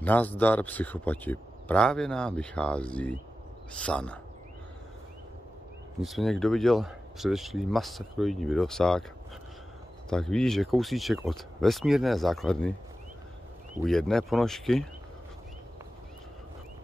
Nazdar psychopati, právě nám vychází san. Nicméně, kdo viděl předešlý masakroidní videosák, tak ví, že kousíček od vesmírné základny u jedné ponožky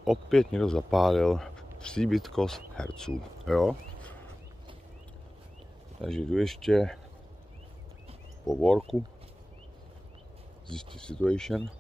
opět někdo zapálil příbytkos herců. Jo? Takže jdu ještě po worku, zjistit situation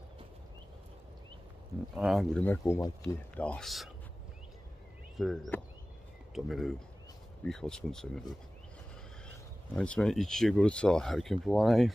a budeme koumat ti DAS. Ty jo, to miluju. Východ slunce miluju. No nicméně Ičíček byl docela vykempovaný.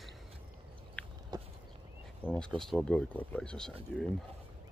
Tam dneska z toho byl vykleplej, co se nedivím,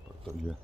protože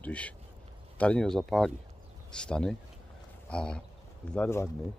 když tady někdo zapálí stany a za dva dny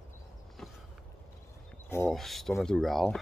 o 100 metrů dál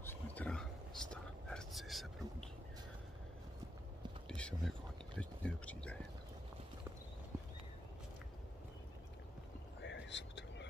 musíme teda sta herci se proudí. Když jsem jako teď někdo přijde. A já jsou to vole.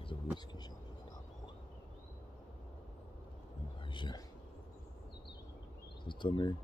Je to vždycky žádný chápu. No, takže to mi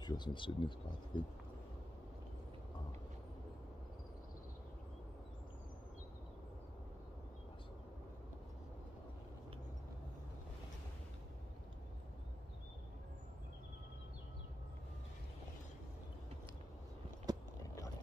už vlastně tři dny zpátky. A tady.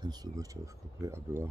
Ten byl rozkopli a byla uh,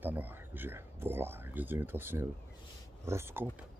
ta noha, jakože volá, takže mi to vlastně rozkop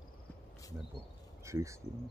nebo čistím.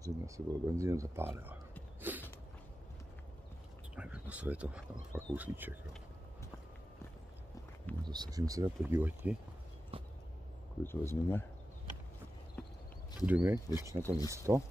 Zřejmě asi byl benzín zapálila. Takže musel je to fakt kousíček, jo. No to se všim se podívat ti. Kudy to vezmeme. Mi, ještě na to místo.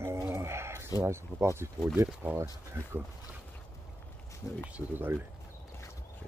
Uh, to náš chlapáci v pohodě, ale jako nevíš, co to tady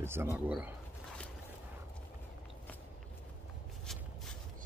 je za Magora.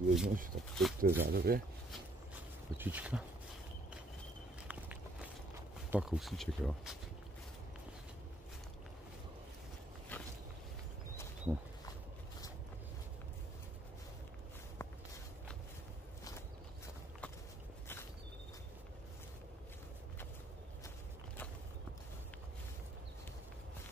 Si vezmeš, tak to, to je zádově, kočička. Pak kousíček, jo. No.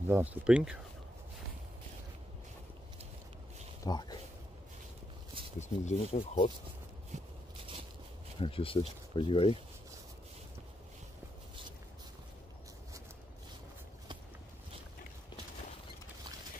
Dám stupink. Tak. Zřejmě ten chod. Takže se podívej.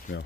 Jo.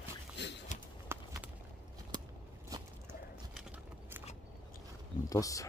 Tos.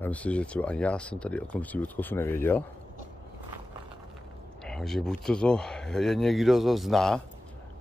Já myslím, že třeba ani já jsem tady o tom přívodkosu nevěděl. A že buď to, to je někdo, kdo zná,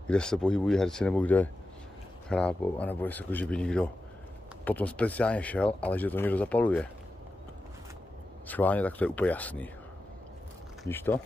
kde se pohybují herci, nebo kde chrápou, anebo jestli jako, že by někdo potom speciálně šel, ale že to někdo zapaluje. Schválně, tak to je úplně jasný. Víš to?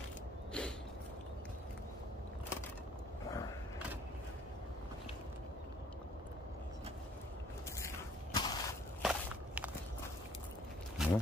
No.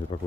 Je pak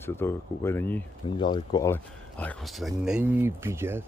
silnici to jako úplně není, není daleko, ale, ale jako prostě tady není vidět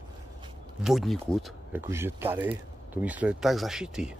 vodní kut, jakože tady to místo je tak zašitý.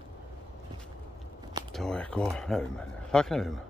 To jako, nevím, fakt nevím.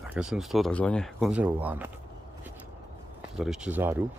Tak já jsem z toho takzvaně konzervován. To tady ještě zádu.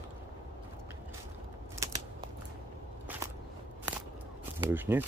Tady už nic.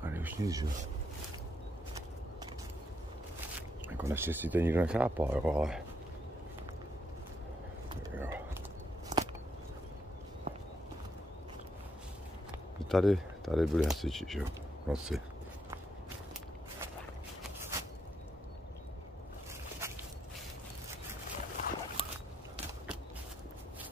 Tady už nic, že. Jako naštěstí to nikdo nechápal, jo, ale... Jo. tady, tady byli hasiči, že jo, v noci.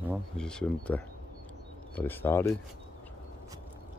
No, takže si vemte, tady stáli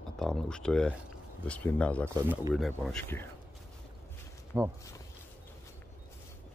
a tamhle už to je vesmírná základna u jedné ponožky. No,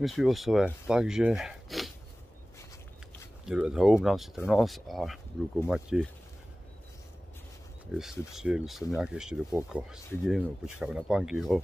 my jsme osové, takže jedu at home, dám si trnos a budu koumati, jestli přijedu sem nějak ještě do Polko s Igim, nebo počkáme na Pankyho.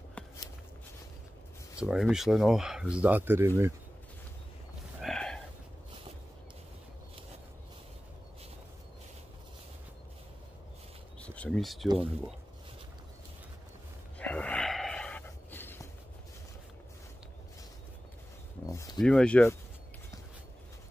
Co mám vymyšleno, zdá tedy mi se přemístilo, nebo no, víme, že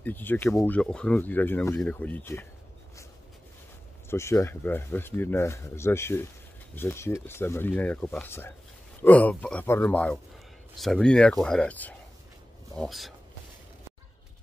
Itíček je bohužel ochrnutý, takže nemůže kde chodit. Což je ve vesmírné řeši, řeči semlíne jako prase. Uh, pardon, Májo. Semlíne jako herec. Nos.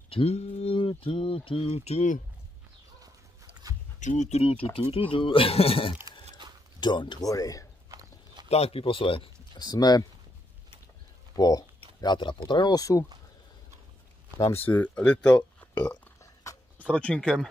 Tu, tu, tu, tu. Tu, tu, tu, tu, tu, tu. Don't worry. Tak, píposové, jsme po, já teda po Trenosu, dám si lito s ročinkem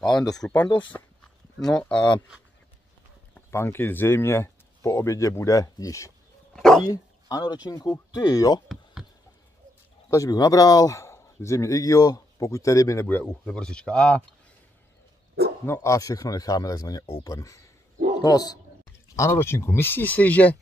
Alendos Krupandos. No a panky zřejmě po obědě bude již pí. Ano, ročinku, ty jo. Takže bych ho nabral, zřejmě Igio, pokud tedy by nebude u lebrosička A. No a všechno necháme takzvaně open. No, ano, ročinku, myslíš si, že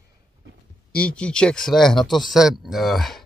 ítíček své, na to se eh,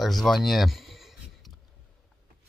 takzvaně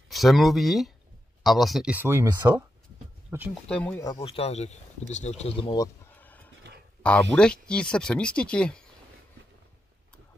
přemluví a vlastně i svůj mysl. Ročinku, to je můj a poštářek, kdybys měl chtěl zdomovat. A bude chtít se přemístit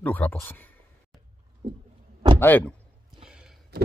Duch na pos. Na jednu.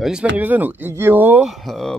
Nicméně vyzvenu Igiho,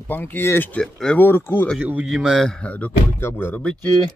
panky je ještě ve vorku, takže uvidíme, do kolika bude robiti.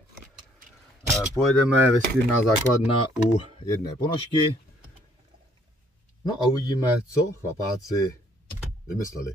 Pojedeme vesmírná základna u jedné ponožky. No a uvidíme, co chlapáci vymysleli.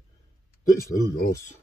Ty sleduj dolos.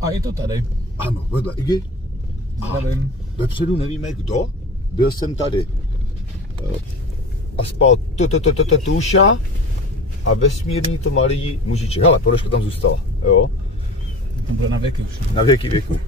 A je to tady. Ano, vedle Igi. Zdravím. Vepředu nevíme kdo. Byl jsem tady. A spal tuša a vesmírný to malý mužiček. Hele, ponožka tam zůstala, jo. To bude na věky už. Na věky věku.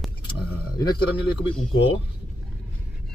Jinak teda měli jakoby úkol.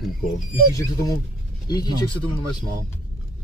Úkol. Jítíček se tomu, Jítíček no. se tomu nomé smál.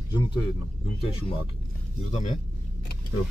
Že mu to je jedno, že mu to je šumák. Kdo tam je? Jo.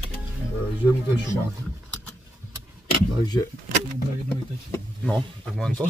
Že mu to je šumák. Takže, no, tak mám to.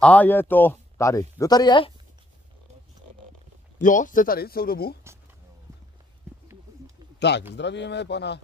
A je to tady. Kdo tady je? Jo, jste tady celou dobu? Tak, zdravíme pana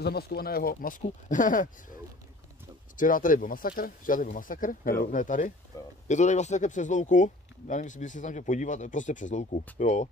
zamaskovaného masku. Včera tady byl masakr, včera tady byl masakr, ne tady. Je to tady vlastně také přes louku, já nevím, jestli by se tam chtěl podívat, prostě přes louku, jo.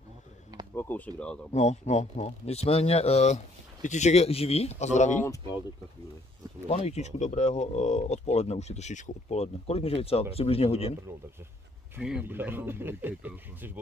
O kousek dál tam. No, no, no. Nicméně, uh, Jitíček je živý a zdravý? No, on spal teďka chvíli. Pane Jitíčku, dobrého uh, odpoledne, už je trošičku odpoledne. Kolik může být třeba přibližně hodin?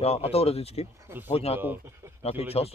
Já, a teoreticky? Hoď nějakou, nějaký čas?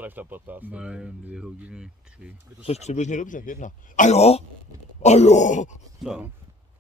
Ne, dvě hodiny, tři. Což přibližně dobře, jedna. A jo? A jo? Co?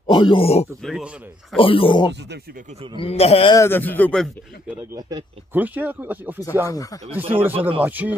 A jo? A jo? Ne, ten to úplně... Kolik tě je jako asi oficiálně? Ty jsi bude snad mladší.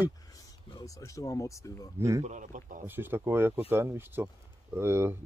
Až to má moc, ty vole. Hm? Vypadá na patá. A jsi takový jako ten, víš co? Uh,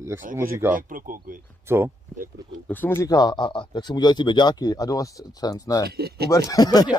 jak se tomu jak- říká? Jak pro koukvy. Co? Jak pro koukvy. Jak se mu říká? A, a jak se mu dělají ty beďáky? Adolescence, ne. Pubertě.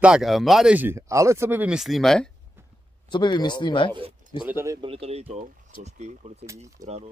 tak, eh, mládeži, ale co my vymyslíme? Co my vymyslíme? No, právě. Byly tady, byly tady to, složky policejní ráno.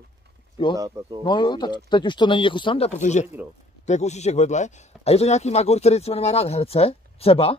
Jo. Na to, No jo, tak teď už to není jako sranda, protože To no. to je kousíček vedle. A je to nějaký magor, který třeba nemá rád herce? Třeba?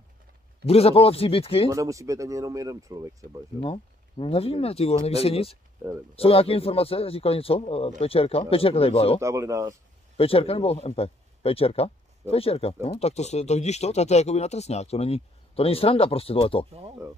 Bude zapalovat příbytky? To nemusí být ani jenom jeden člověk třeba, že? No, no nevíme, ty vole, neví se nic. Nevím. Jsou nějaké informace? Říkali něco? Eh, Pečerka? Pečerka tady byla, jo? Nás. Pečerka nebo MP? Pečerka? Pečerka, no, tak to, to vidíš to, to, je jakoby na trestňák, to není, to není sranda prostě tohleto. Jo.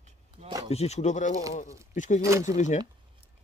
Tyčičku dobrého, pičku hodin přibližně?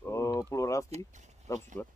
O, půl dvanáctý? Například.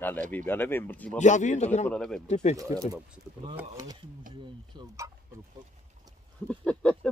Já nevím, já nevím, protože mám... Já vím, tak jenom nevím. typy, prostě, já typy. nemám si to telefon. No, ale si může něco propat.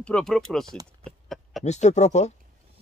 Pro, pro, prosit. Mr. Proper?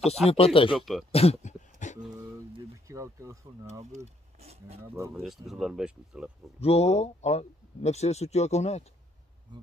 To si mi pleteš. Pro, pro. Eh, Kdybych ti dal telefon na nábyt, No, jestli to tam budeš mít telefon. Jo, ale nepřinesu ti jako hned. No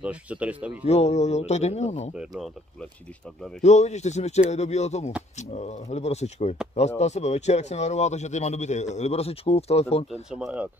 to se tady stavíš. Jo, jo, jo, To tak dej mi ho, no. To je jedno, tak lepší, když takhle víš. Jo, vidíš, teď jsem ještě dobíjel tomu, uh, Liborosečkovi. Já Jo. sebe večer, jak jsem varoval, takže teď mám dobitý Liborosečku v Ten, telefon. ten co má jak?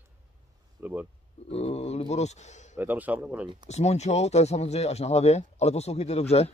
Libor. Uh, Liboros Je tam sám nebo není? s Mončou, to je samozřejmě až na hlavě, ale poslouchejte dobře.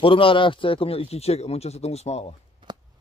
Podobná reakce, jako měl Itíček, a Monča se tomu smála.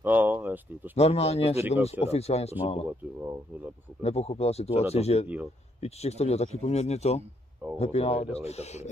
No, jasný. To Normálně to se tomu včera. oficiálně smála. pamatuju, no. Nepochopila situaci, že? Itíček to měl taky poměrně to. No, happy.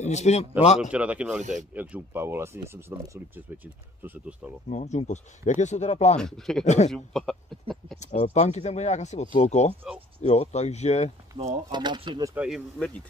Nicméně, Já mla... byl včera taky nalitý, jak, jak žumpa, vole, vlastně jsem se tam musel přesvědčit, co se to stalo. No, Jumpos. Jaké jsou teda plány? žumpa. Eh, Pánky tam bude nějak asi od jo, takže No a má přijít dneska i Mrdík.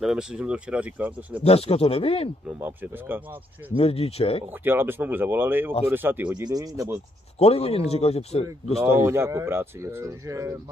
Nevím, jestli jsem to včera říkal, to si nepamatuju. dneska to nevím. No mám přijít dneska. Mirdíček, Chtěl, aby jsme mu zavolali okolo A- 10. hodiny, nebo v kolik hodin říkal, že se no, dostaví? nějakou práci, něco.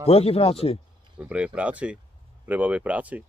Po jaký práci? No, pro práci. Pro práci.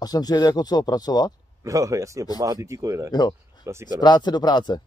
A sem přijede jako co, pracovat? No jasně, pomáhat i tíkovi, ne? Jo, Klasika, z ne? práce do práce.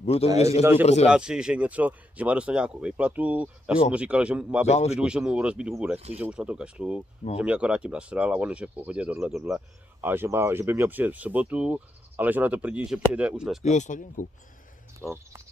Budu to Ne, uvěřit, až říkal, budu že po práci, že něco, že má dostat nějakou výplatu. Já Jo. jsem mu říkal, že mu má být klidu, že mu rozbít hubu nechci, že už na to kašlu, No. že mě akorát tím nasral a on, že v pohodě, tohle, tohle. A že, má, že by měl přijet v sobotu, ale že na to prdí, že přijde už dneska. Jo, s hladinkou.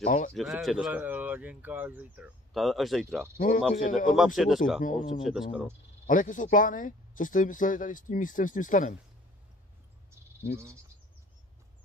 Že, ale- že chce přijet dneska. Laděnka až zítra. Ta, až zítra. No, on má přijet, on má přijet dneska. No, on no, chce no, přijet no, dneska, no. No. Ale jaké jsou plány? Co jste mysleli tady s tím místem, s tím stanem? Nic.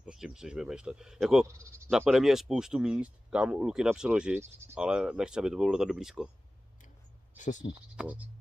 Prostě musíš vymýšlet. Jako napadne mě spoustu míst, kam Lukina přeložit, ale nechci, aby to bylo tady blízko. Přesně.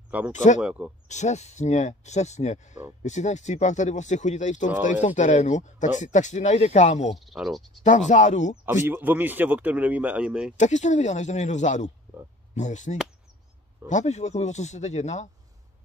Kam, Pře- kam ho jako? Přesně, přesně. No. Jestli ten chcípák tady vlastně chodí tady v tom, No, tady v tom jasně. terénu, tak, No. si, tak si najde kámo. Ano. Tam vzadu. A ví o místě, o kterém nevíme ani my. taky jsi to neviděl, než tam někdo vzadu. Ne. No jasný. No. Chápeš, jakoby, o co se teď jedná?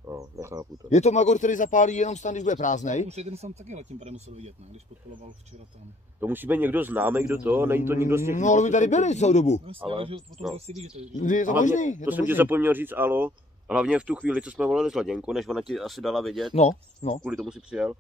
No, nechápu to. Je to Magor, který zapálí jenom stan, když bude prázdnej. Už ten jsem taky letím tady musel vidět, ne? Když podpoloval včera tam. To musí být někdo známý, kdo to, není to nikdo z těch... No ale vy tady byli celou dobu. No, Ale- ale, že potom no. no. že to je. Je to možný, je to, to jsem ti zapomněl říct, alo, hlavně v tu chvíli, co jsme volali s Laděnkou, než ona ti asi dala vědět, No, no. kvůli tomu si přijel,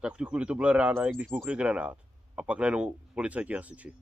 tak v tu chvíli to byla rána, jak když bouchli granát. A pak najednou policajti hasiči.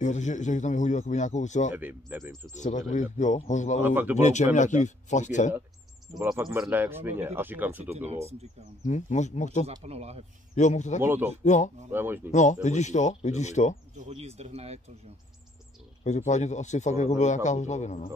Jo, takže že tam vyhodil jakoby nějakou třeba, Nevím, nevím, co to třeba nevím, jakoby, jo, bylo něčem, nějaký flašce. To byla fakt mrda jak svině. A říkám, co to bylo. Hm, mohl, mohl to, jo, mohl to taky. Mohlo to. Jo, To je možný. no, to je vidíš to, vidíš to. To hodí, zdrhne, je to, že jo. Každopádně to asi fakt No, jako byla nějaká to, hozlavina, no.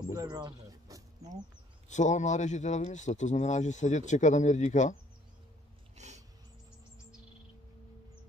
No, Co ale mládeži teda vymyslet? To znamená, že sedět, čekat na Měrdíka?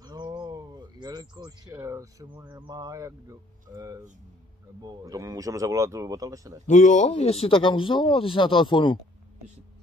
No, jelikož eh, se mu nemá jak do... Eh, nebo... Tomu můžeme zavolat od Alese, ne? No jo, jestli tak já můžu zavolat, jestli na telefonu.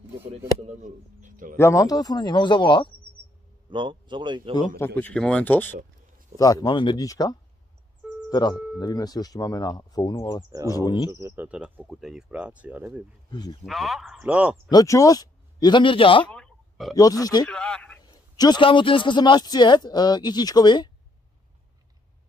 Jde podej ten telefon. Já mám telefon, není, mám zavolat? No, zavolej, Jo, zavolej. tak počkej, momentos. Tak, máme Měrdíčka. Teda, nevím, jestli už máme na fonu, ale Jo, už zvoní. to teda, pokud není v práci, já nevím. No. No, no čus, je tam Měrdá? Jo, to jsi ty? Čus, kámo, ty dneska se máš přijet uh, k Jitíčkovi?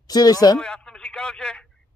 Přijedeš sem? No, já jsem říkal, že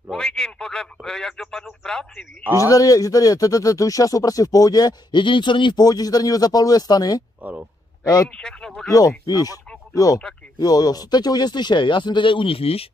No. uvidím podle, eh, jak dopadnu v práci, víš? Že tady je, že tady je, ty už jsou prostě v pohodě. Jediný, co není v pohodě, že tady někdo zapaluje stany. ano. Eh, Vím všechno od jo, a víš, to jo. Jo, jo, teď tě už slyšej, já jsem teď i u nich, víš?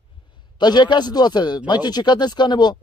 Takže jaká je situace? Mají tě čekat dneska, nebo...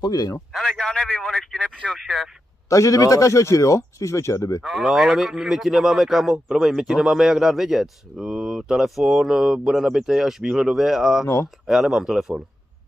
Povídej, no. Hele, já nevím, on ještě nepřijel šéf. Takže kdyby No, tak ale- až večer, jo? Spíš večer, kdyby. No, ale my, jako my ti nemáme kam, promiň, my ti No. nemáme jak dát vědět. Uh, telefon bude nabitý až výhledově a, No. a já nemám telefon.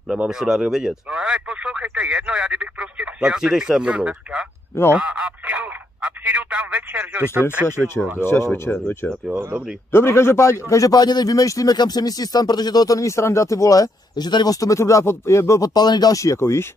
Nemám si dát vědět. No hele, poslouchejte jedno, já kdybych prostě přijel, Tak přijdeš bych sem dneska No, a, a, přijdu, a přijdu tam večer, že To stejně přijdeš trefím, večer. vole. Přijdeš večer, dobrý, večer. Tak jo, dobrý. Dobrý, každopádně, každopádně teď vymýšlíme, kam přemístit stan, protože tohle to není sranda, ty vole. Takže tady o 100 metrů dál pod, je, byl podpálený další, jako víš?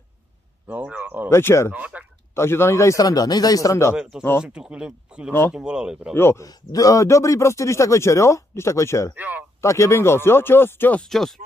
No, ano. Večer. No, tak Takže to není tady sranda, není tady sranda. To jsme No. si tu chvíli, chvíli No. předtím volali, pravda. Jo, D- eh, dobrý prostě, když tak večer, jo? Když tak večer. jo. Tak je bingo, jo? Čus, čus, čus.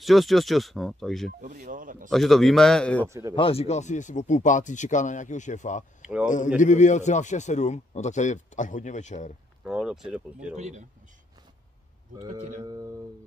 Čus, čus, čus. No, takže. Dobrý, no, tak asi. Takže to víme. Večer. říkal si, jestli o půl pátý čeká na nějakého šéfa. Jo, Eh, mě- Kdyby byl třeba v 6-7, no tak tady je až hodně večer. No, to přijde pozdě, no. jde?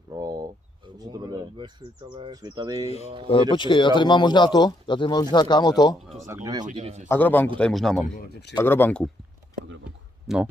No, co to jmenuje? Ve světové... Svitavý. Eh, počkej, já tady mám možná to, já tady mám možná kámo to. Tak dvě hodiny. Agrobanku tady možná mám. Agrobanku. No.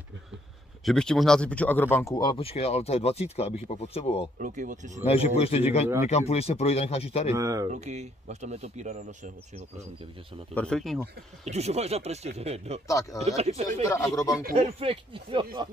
Že bych ti možná teď půjčil agrobanku, ale počkej, ale to je dvacítka, abych ji pak potřeboval. Luky, o tři si Ne, že No, půjdeš teď ty někam, někam půjdeš se projít a necháš ji tady. Ne, Luky, máš tam netopíra na nose, o tři ho, prosím tě, víš, že jsem na to. Perfektního. Teď už ho máš na prstě, to je jedno. Tak, já ti teda agrobanku. Perfektní, no.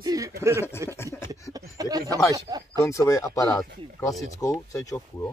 Jaký tam máš koncový aparát? Klasickou C jo?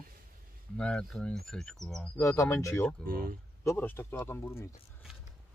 ne, to není Cčková. To je ta menší, jo? Bčková. Dobroš, tak to já tam budu mít.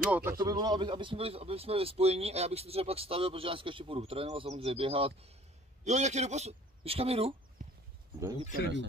Jo, tak to by bylo, aby, aby, jsme byli, aby jsme byli spojení a já bych si třeba pak stavil, protože já dneska ještě půjdu trénovat, samozřejmě běhat. Jo, jak jdu posu... Víš kam jdu? Dopředu.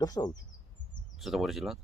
Dopředu. Co tam budeš dělat?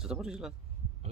Co tam budeš dělat?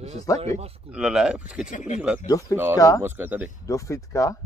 Ty jsi viď? No ne, počkej, co tam budeš dělat? Do No, fitka, no, mozka je tady. do fitka.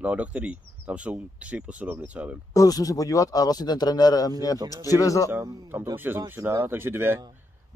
No, do který? Tam jsou tři posilovny, co já vím. To musím se podívat a vlastně ten trenér mě přivezl, Tam, tam to už je zrušená, takže dvě.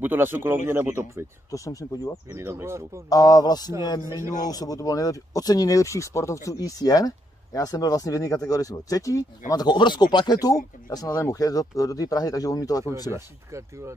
Buď to na Sokolovně nebo Topfit. to se musím podívat. Jiný tam nejsou. A vlastně minulou sobotu bylo nejlepší, ocení nejlepších sportovců ECN. Já jsem byl vlastně v jedné kategorii, jsem byl třetí a mám takovou obrovskou plaketu. Já jsem na ten mohl jet do, do, do té Prahy, takže on mi to jako přivez.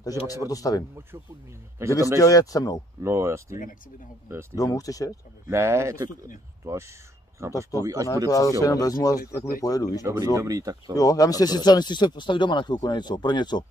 Takže pak si je proto stavím. Takže tam chtěl jet se mnou. No, jasný. nechci být na hovno. To je jasný. Domů chceš jet? Ne, tak to až... No, tak až, to, poví, to až ne, bude to já se jenom vezmu a takový pojedu, víš. Dobrý, dobrý, tak to... Jo, já myslím, že si třeba nechci se postavit doma na chvilku na něco, pro něco.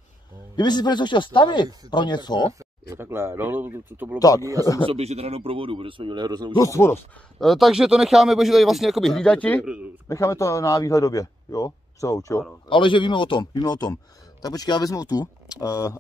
Kdyby si pro něco chtěl stavit, pro něco, Jo, takhle, no, no, to, to bylo Tak. první, já jsem musel běžet ráno pro vodu, protože jsme měli hroznou dost. E, Takže to necháme, protože tady vlastně jakoby hlídati, necháme to na výhledově, jo, přelouč, jo. Ano. Ale že víme o tom, víme o tom. Tak počkej, já vezmu tu uh,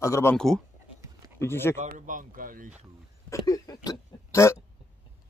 agrobanku. Vidíš, že Powerbanka,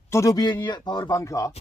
to dobíjení je powerbanka?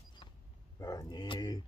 Není.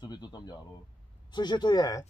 Co by to tam dělalo? Cože to je?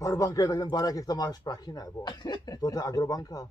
Powerbanka je tak ten barák, jak tam máš prachy, nebo? To je ta agrobanka.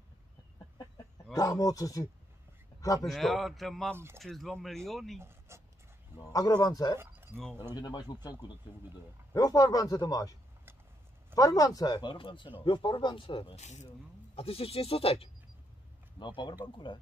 No, Kámo, co si... Chápeš ne, to? ale tam mám přes 2 miliony. No. Agrobance? No. Jenom, že nemáš občanku, tak to může to ne. Nebo v powerbance to máš? V powerbance? Powerbance, no. Jo, v powerbance. No, jo. A ty jsi co teď? No, powerbanku ne.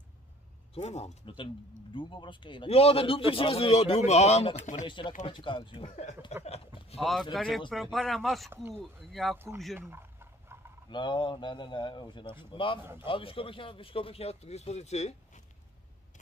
To nemám. No ten dům obrovský. na- Jo, ten dům ti přivezu, jo, dům mám. On je ještě na kolečkách, že jo. A tady pro pana Masku nějakou ženu. No, ne, ne, ne, už je na sobě. Mám, ale víš, koho bych měl, víš, bych měl k dispozici?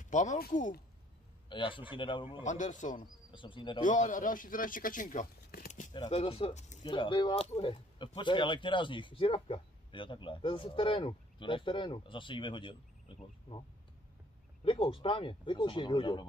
Pamelku, Já jsem si ji nedal domluvil. Anderson. Já jsem si ji nedal Jo, a další teda ještě Kačinka. Která? To je zase, Která? to bývá tvoje. Počkej, ale která z nich? Žiravka. Jo, takhle. To je zase v terénu. To je v terénu. zase ji vyhodil. Takhle. Likouš, správně. Likouš ji vyhodil.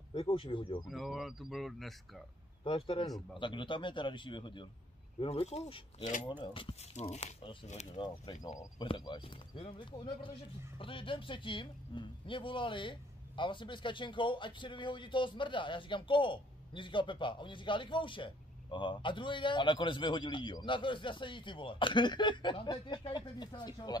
Likouš ji vyhodil. No, ale to bylo dneska. To je v terénu. A tak kdo tam je teda, když ji vyhodil? Jenom Likouš? Jenom on, jo. No. A zase vyhodil, no, prej, no, pojď tak vážně. Jenom Likouš, ne, protože, protože den předtím Hmm. mě volali a vlastně byli s Kačenkou, ať přijdu vyhodit toho smrda. Já říkám, koho? Mě říkal Pepa. A oni říkali Likouše. Aha. A druhý den, A nakonec vyhodili jí, jo. nakonec zase jí ty vole. Tam to je těžká i teď se začal. Ale,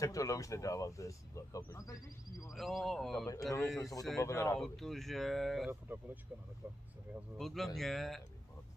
tak tohle už nedávám, to je chápeš. Tam to je těžký, No, Chápeš, tady se o tom se jedná o to, že no podle mě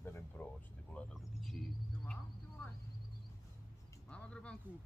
Nevím proč, ty vole, do pičí. To mám, ty vole. Mám agrobanku.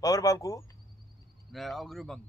Powerbanku? ne agrobanku.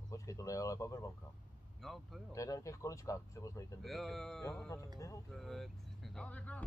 No, počkej, tohle je ale powerbanka. No, to jo. To je na těch količkách převoznej ten. Jo, jo, no, tak jo. to je přesně tak.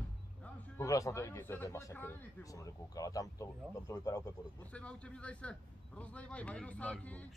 Koukal jsem na to i to je ten masakr. Jsem to koukal, a tam to, tam to vypadá úplně podobně. Musím autě, mě tady se rozlejvají vajnosáky.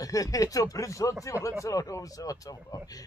je to brzo, ty vole, celou dobu se o tom.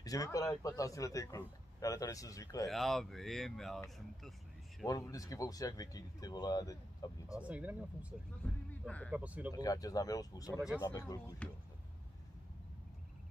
Že vypadá jak 15 letý kluk. Já na to nejsem zvyklý. Já vím, já jsem to slyšel. On vždycky bousí jak viking, ty vole, a teď tam nic. Ale jsem nikdy neměl. Takhle poslední Tak já tě znám jenom způsob, No, tak že známe chvilku, že jo.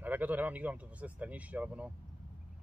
A takhle to nemám nikdo, mám to prostě stanější, ale ono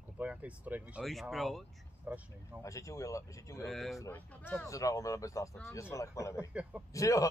koupil nějaký strojek, víš, A víš proč? Strašný, no. A že ti ujel, že ti ujel Eh, ten stroj. Co ty se dal omylem bez nástavci? Že jsme nachmalevý. Že jo?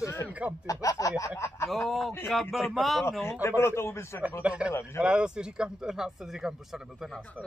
To říkám, ty co je. No, kabel mám, no. Nebylo to úmyslně, bylo to omylem, že Ale já zase říkám, to je nástav, říkám, proč tam nebyl ten nástav.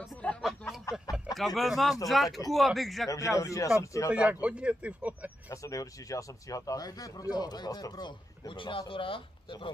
Kabel mám v zadku, abych řekl pravdu. to stříhal je jak hodně, ty vole. Já jsem nejhorší, že já jsem stříhal to je pro to, to je nástavce. pro byl močinátora, to je To pro.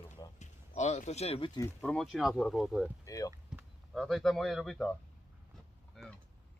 Rovná. Ale to je dobitý, pro močinátora tohle to je. Jo. A tady ta moje je dobitá.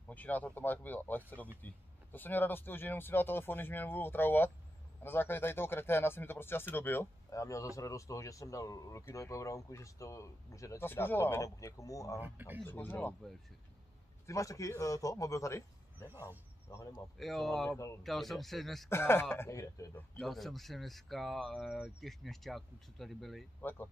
Močinátor to má jakoby lehce dobitý. To jsem měl radost, že jenom si dal telefon, než mě nebudu otravovat. A na základě tady toho kreténa jsem mi to prostě asi dobil. A já měl zase radost z toho, že jsem dal Lukinovi powerbanku, že si to může dát no. nebo k někomu a tam to může. Ty máš taky uh, to, mobil tady? Nemám, já ho nemám. Jo, dal jsem si dneska, Někde, to je to. dal jsem si dneska těch měšťáků, co tady byli. Takhle.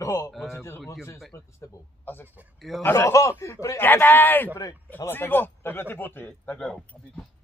No, on on se se tě- on se se s tebou. A řekl to. Jo, Ano, prej, Jedej! prej. Hele, takhle, takhle ty boty, takhle jo.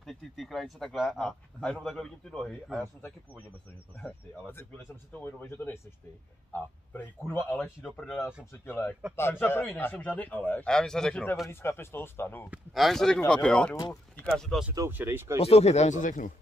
Teď ty, ty krajice takhle a, a jenom takhle vidím ty nohy a já jsem taky původně myslel, že to jsi ty, ale v chvíli jsem si to uvědomil, že to nejseš ty. A prej, kurva Aleši do prdele, já jsem se tě lek. Tak za prvý, nejsem žádný Aleš. A já mi se řeknu. Můžete vylít z klapy z toho stanu. A já mi se řeknu, chlapi, jo? Týká se to asi toho včerejška. Poslouchejte, já mi se řeknu.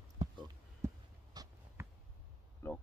No.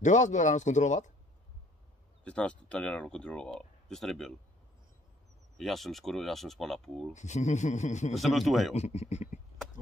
Kdo vás byl ráno zkontrolovat? Ty jsi nás tady ráno kontroloval. Ty jsi tady byl. Já jsem skoro, já jsem spal na půl. To jsem byl tuhej, jo.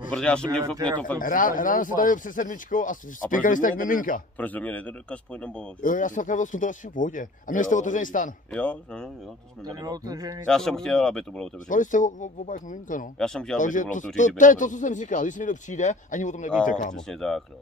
Protože já jsem měl, mě to fakt... Ráno, ráno jste tady před sedmičkou a spíkali jste jak miminka. Proč do mě nejde do kaspoj, nebo... Jo, já jsem takhle byl zkontrolovat všechno v pohodě. A měli jste otevřený stan. Jo, no, no, jo, to jsme měli. otevřený Já jsem to- chtěl, aby to bylo otevřené. Spali jste oba jak miminka, no. Já jsem chtěl, aby to bylo to, otevřené. to, to je to, co jsem říkal. Když někdo přijde, ani o tom nevíte, kámo. přesně tak, no.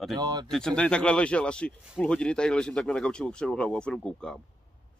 A teď, No, teď teď jsem tady takhle ležel, asi půl hodiny tady ležím takhle na gauči opřenou hlavu a jenom koukám.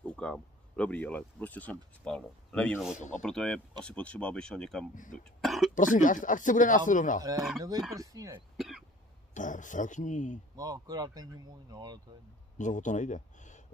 Koukám. Dobrý, ale prostě jsem spal, no. Nevíme o tom. A proto je asi potřeba, aby šel někam do... Prosím tě, ak- akce bude následovná. Eh, nový prstínek. Perfektní. No, akorát není můj, no, ale to je... No to nejde.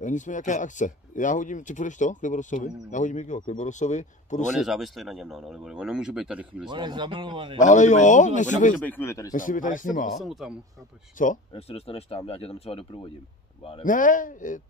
E, Nicméně jaké akce? Já hodím, ty půjdeš to, Kliborosovi? Já hodím Mikio Kliborosovi, půjdu On si... je závislý na něm, no, no, nebo on nemůže být tady chvíli s On je náma. zamilovaný. Ale jo, být- nesmí on nemůže být- být chvíli tady s Nesmí náma. být tady jak s se nima. tam, chápeš? Co? Když se dostaneš tam, já tě tam třeba doprovodím. Já nevím. Ne,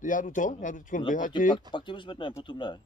já jdu to, já jdu teď No, běhat pak, ti. tě, pak, pak tě vyzvedneme, potom ne.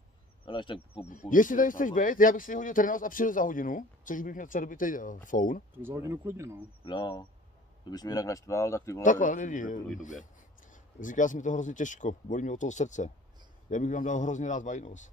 Ale až tak po, po, Jestli tady chceš být, já bych si hodil trenaus a přijel za hodinu, což bych měl třeba dobit teď uh, phone. To za hodinu klidně, no. No, to bys mě jinak naštval, tak ty vole. Takhle, lidi. Říká se mi to hrozně těžko, bolí mě o toho srdce. Já bych vám dal hrozně rád vajnos.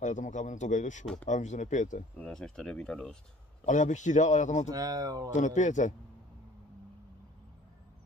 Ale já tam mám jenom to gajdošu. A já vím, že to nepijete. No, než tady vína dost. Ale já bych ti dal, ale já tam mám to, Ne, ale... to nepijete.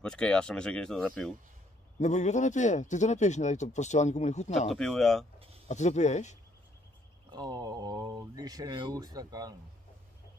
Počkej, já jsem řekl, že to nepiju. Nebo kdo to nepije? Ty to nepiješ, ne? Tady to prostě vám nikomu nechutná. Tak to piju já. A ty to piješ? O, když je nejhůř, tak ano.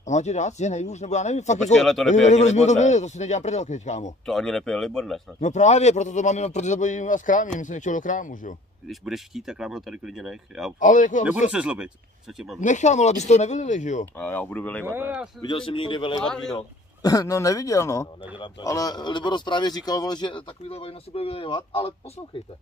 A má ti dát? Je nejhůř, nebo já nevím. Fakt počkej, ale to nepije ani Libor, to ne? nejde, to si nedělám prdelky teď, kámo. To ani nepije Libor dnes. No. No právě, proto to mám jenom, protože to bude u nás krámě, my jsme nechtěli do krámu, že jo. Když budeš chtít, tak nám ho tady klidně nech. Já Ale jako nebudu se... se zlobit. Co tě mám? Nechám, ale abyste to nevylili, že jo. A já ho budu vylejvat, No, ne? Viděl jsem někdy to vylejvat víno. no neviděl, no. No, to. Ale Liboros právě říkal, vole, že takovýhle vajno si bude vylévat, ale poslouchejte.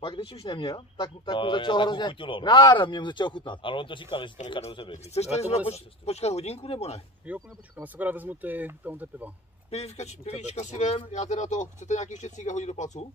Pak když už neměl, tak, tak No, mu začal tak hrozně... chutulo, no. Nára mě mu začal chutnat. Ale on to říkal, že si to nechá do sebe. Chceš tady zrovna poč, počkat hodinku nebo ne? Jo, nepočkám, já se akorát vezmu ty, tam ty piva. Pivíčka, pivíčka si vem, já teda to, chcete nějaký ještě cíga hodit do placu?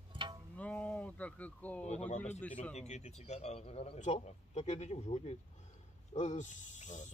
No, tak jako hodili by se. no. Co? Tak jedny ti můžu hodit. E,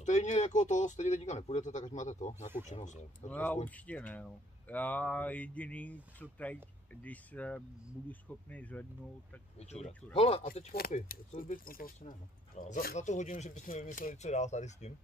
Stejně jako to, stejně teď nikam nepůjdete, tak ať máte to, nějakou činnost. No já určitě ne, no. Já jediný, co teď, když se budu schopný zvednout, tak to Vyčurat. Hele, a teď chlapi, co bys, no to asi ne, no. No. Za, za tu hodinu, že bychom vymysleli, co dál tady s tím.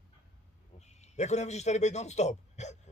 Jako nemůžeš tady být non-stop.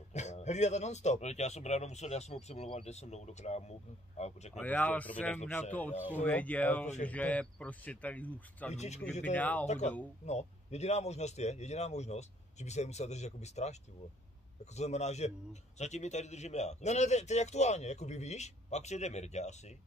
Hlídat non-stop. Protože já jsem ráno musel, já jsem mu přimlouval, jde se mnou do krámu a řekl, A že já prostě, jsem to na to já- odpověděl, ale počkej, že prostě tady zůstanu, Víčičku, že kdyby to je takhle. náhodou. No, jediná možnost je, jediná možnost, že by se musel držet jakoby stráž, ty vole. Jako to znamená, že... Zatím ji tady držím já. No ne, teď, teď aktuálně, jako by víš, Pak přijde Mirďa asi.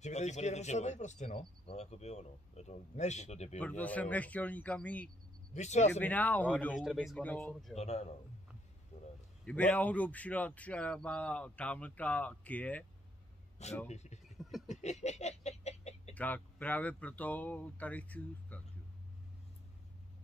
že by tady vždycky držet, být prostě, no. No jako by ono. Je to, Než- je to debilní, Proto jsem jo. nechtěl nikam jít. Víš co, já Kdyby jsem... Náhodou, tady být schovaný někdo, To ne, no. To ne, no. kdyby náhodou přijela třeba tamhle ta Kie, jo, tak právě proto tady chci zůstat.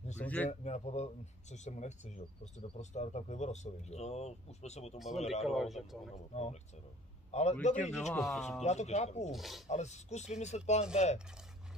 Mě, Protože- samozřejmě, mě napadlo, což se mu nechce, že jo, prostě do prostoru tam Kliborosovi, že jo. To už jsme se o tom Jsem bavili ráno, že že to nechce. No. nechce, no. Ale Kvůli dobrý, nohám. já to chápu, ale zkus vymyslet plán B.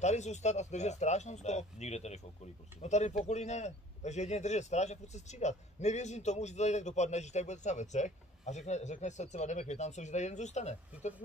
Tady zůstat a držet stráž non Ne, stop. nikde tady v okolí prostě. No tady v okolí ne. Takže jedině držet stráž a furt se střídat. Nevěřím tomu, že to tady tak dopadne, že tady bude třeba ve třech a řekne, řekne se třeba jdeme k Větnamcům, že tady jeden zůstane. Že to tak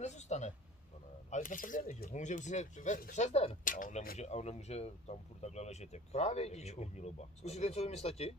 nezůstane. To. Ale jsme prdeli, že jo. On může usínat přes den. A on nemůže, a on nemůže tam furt takhle ležet, jak, Právě, jak je díčku. hníloba. Zkusíte něco vymyslet ti?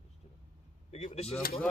Prostě Když si No, to no,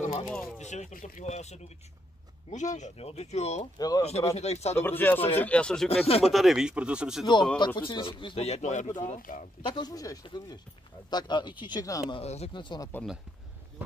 no, no, no. Ty si mi proto pivo a já se jdu vyč... Můžeš? Jo, Teď jo. Jo, Když nebudeš mě tady chcát No, protože já jsem, řekl, já jsem řekl přímo tady, víš, proto jsem si No, to tak pojď si To je jedno, já jdu. Tak už můžeš, tak už můžeš. Tak a Itíček nám eh, řekne, co napadne.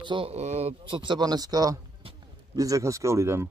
Co, eh, co třeba dneska bys řekl hezkého lidem?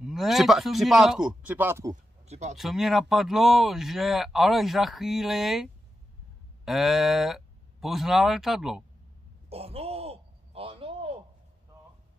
Ne, Při, pátku, při pátku. Co mě napadlo, že Aleš za chvíli eh, pozná letadlo. Ano.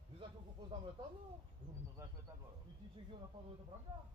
Vy za chvilku poznám letadlo? Poznáš letadlo, jo? Itíček, jo, napadlo, je to pravda?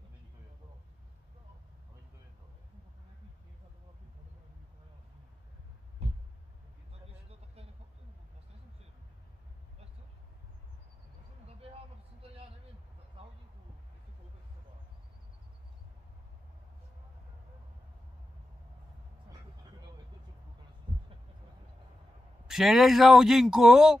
Přijedeš za hodinku? Jo,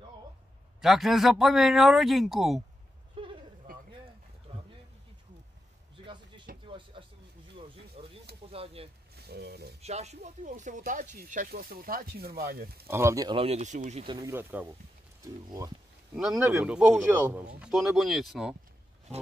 jo. Tak nezapomeň na rodinku. Správně, správně, dítičku. Říká se těším, ty, až, až se užiju rodin, rodinku pořádně. Šášu a ty už se otáčí, šášu se otáčí normálně. A hlavně, hlavně ty si užij ten výlet, kámo. Ty vole. Ne, nevím, vodovku bohužel, doma to nebo nic, no.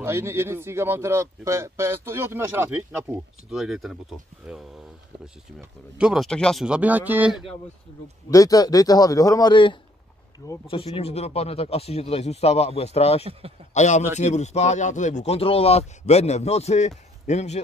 A jedný, jedný cíga mám teda P, PS, to, jo, ty máš rád, víš? Na půl, si to tady dejte, nebo to. Jo, jako radí. Dobroš, takže já si zabíhati, dejte, dejte hlavy dohromady, což vidím, že to dopadne, tak asi, že to tady zůstává a bude stráž. A já v noci nebudu spát, já to tady budu kontrolovat, ve dne v noci, jenomže,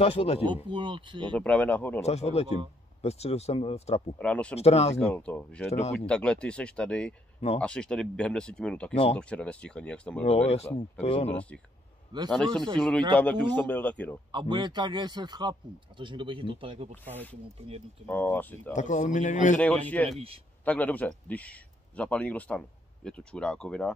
No, až odletím? O půlnoci. No to je právě náhodou, Co až no. odletím? Ve středu jsem eh, v trapu. Ráno jsem 14 říkal dní. to, že 14 dokud dní. takhle ty seš tady No, a jsi tady během 10 minut, taky No. jsem to včera nestihl ani, jak jsem byl. Rychle. jasný, to jo, jsem to no. nestihl. Lesu A než jsem se stihl dojít tam, tak už tam byl taky, no. A bude tady 10 chlapů. A to, že někdo bude ti total jako podpálit, tomu úplně jedno. to No, asi tak. Takhle, ale my nevíme, že nejhorší to je- nevíš. Takhle dobře, když zapálí někdo stan, je to čurákovina,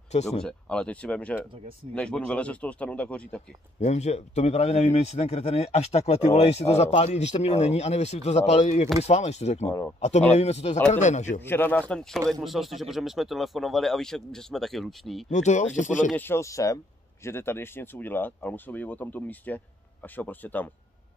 Přesně. dobře, ale teď si vím, že Tak jasný, než on vyleze z toho stanu, tak hoří taky. Vím, že to my právě nevíme, jestli ten kreten je až takhle, ty vole, jestli to ano. zapálí, když tam nikdo Ano. není, a nevím, jestli to zapálí jakoby s vámi, když to řeknu. Ano. A to my Ale- nevíme, co to je za Ale kreténa, ten, že jo? včera nás ten člověk musel slyšet, protože my jsme telefonovali a víš, že jsme taky hluční. No to jo, Takže to podle mě šel sem, že jde tady ještě něco udělat, ale musel vidět o tomto místě a šel prostě tam.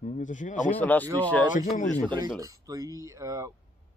Hm, je to všechno, A musel nás slyšet, všechno že jsme tady byli. Stojí, uh,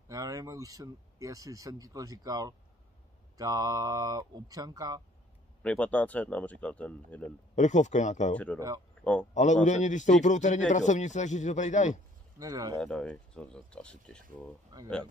já nevím, už jsem, jestli jsem ti to říkal, ta občanka, Prej 1500 nám říkal ten jeden Rychlovka nějaká, jo? Jo. No, Ale 1500. údajně, když jste úplně terénní pracovníci, takže ti to tady dají. nedá, Ne, daj, to, to, to asi těžko.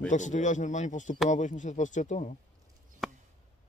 No tak si to uděláš normálním postupem a budeš muset prostě to, no.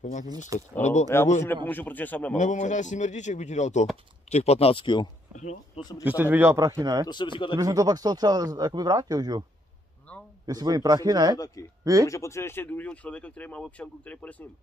To nějak vymyslet. No, nebo, já nebo, musím nepomůžu, protože sám nemám. nebo možná jestli mrdíček by ti dal to, těch 15 kg. No, to jsem Ty jsi říkal teď taky. vydělal prachy, ne? To jsem říkal Ty taky. bys mi to pak z toho třeba jakoby vrátil, že jo? No, Jestli budeme prachy, ne? říkal taky. Vy? Protože potřebuje ještě druhého člověka, který má občanku, který půjde s ním.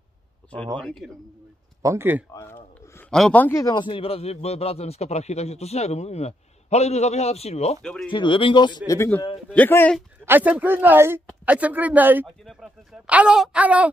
Panky. A já, Ano, panky ten vlastně brát, že bude brát dneska prachy, takže to si nějak domluvíme. Hele, jdu zabíhat a přijdu, jo? Dobrý. Přijdu, je bingos, je bingos. Děkuji, ať jsem klidnej, ať jsem klidnej. A ti nepraste se? Ano, ano.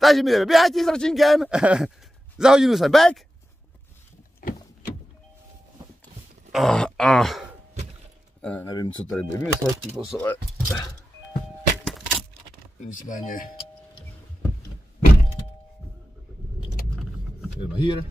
Takže my jdeme běhat s ročinkem. Za hodinu jsem back. Ah, ah. Eh, nevím, co tady by vymyslet, ty posole. Nicméně. Jdeme here.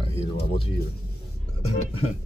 A here a od here.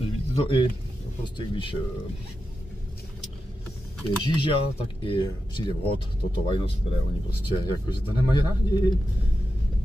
Víte to i prostě, když eh, je žíža, tak i přijde vhod, toto vajnost, které oni prostě jakože to nemají rádi.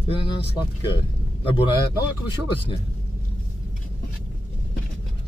To je na sladké. Nebo ne, no jako všeobecně.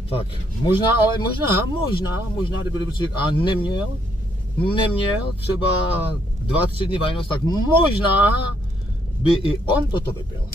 Tak, možná, ale možná, možná, možná, kdyby kdyby člověk a neměl, neměl třeba dva, tři dny vajnost, tak možná by i on toto vypil.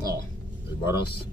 No, je baros.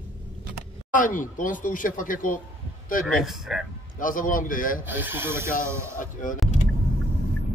Ani, tohle to už je fakt jako, to je dno. Já zavolám, kde je, a jestli to tak já, ať... eh,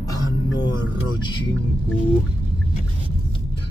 Ano, ročinku.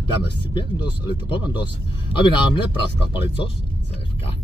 Dáme si pěndos, litopavandos, aby nám nepraskla palicos, cévka.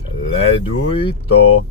Sleduj to.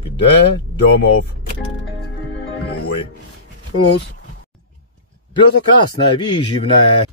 Kde domov? Můj. Plus. Bylo to krásné, výživné.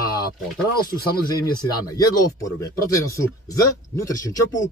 A po tranosu samozřejmě si dáme jedlo v podobě proteinosu z Nutrition Chopu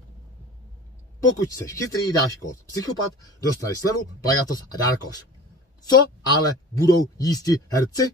pokud jsi chytrý, dáš kód psychopat, dostaneš slevu, plagatos a dárkos. Co ale budou jísti herci?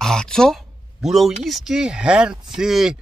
A co budou jísti herci?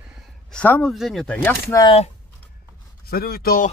Samozřejmě to je jasné. Sleduj to.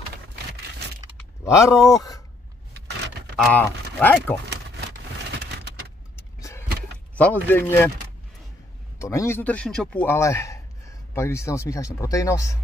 Varoch a léko. Samozřejmě to není z Nutrition Shopu, ale pak když si tam smícháš ten proteinos,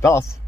talas.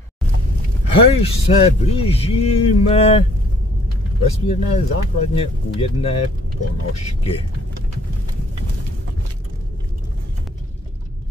Hej se blížíme vesmírné základně u jedné ponožky.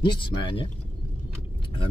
Nicméně,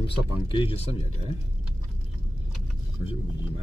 se panky, že sem jede, takže uvidíme.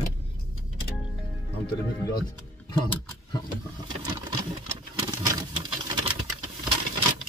Mám tady mi udělat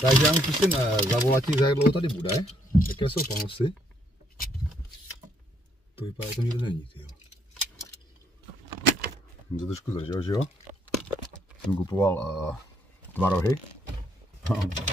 Takže já mu zkusím zavolat, za jak dlouho tady bude. Jaké jsou panosy. To vypadá, že to nikde není, tyjo. Jsem se trošku zdržel, že jo? Jsem kupoval uh, dva rohy.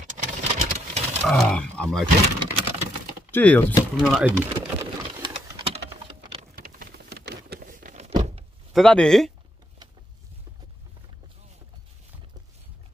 Ah, a mléko. Ty jo, jsem vzpomněl na Edi. Jste tady?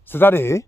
Jste tady?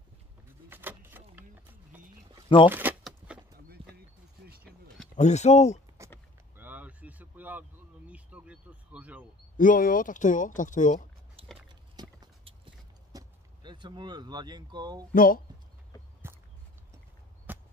No. A kde jsou? Já si se podíval to místo, kde to schořelo. Jo, jo, tak to jo, tak to jo. Teď jsem mluvil s Laděnkou, No,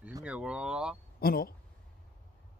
že mě volala, ano.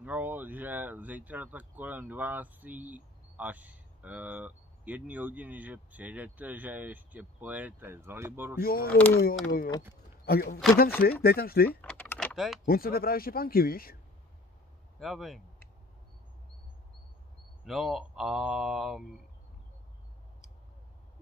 no, že zítra tak kolem 12 až uh, jedné hodiny, že přijedete, že ještě pojedete za Liboru. Jo, jo, jo, jo, jo. A jo, to tam šli? Teď tam šli? Teď? On se právě štěpánky, víš? Já vím. No a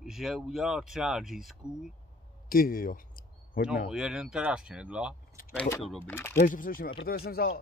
že udělal třeba řízků, Ty jo. Hodně. no jeden teda šnědla, tady jsou dobrý. Takže především, protože jsem vzal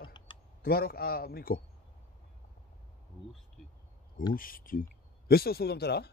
tvaroh a mlíko. Hustý. Hustý. Jestli jsou tam teda?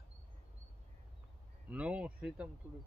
No, si tam tudy.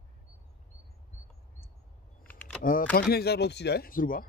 Uh, pak než za dlouho přijde, zhruba.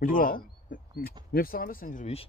Už volal? Mě psal na Messenger, víš?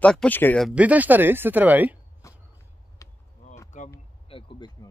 Tak počkej, eh, vydrž tady, se trvej. No, kam jako bych měl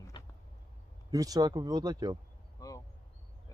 bys třeba jako by odletěl. No,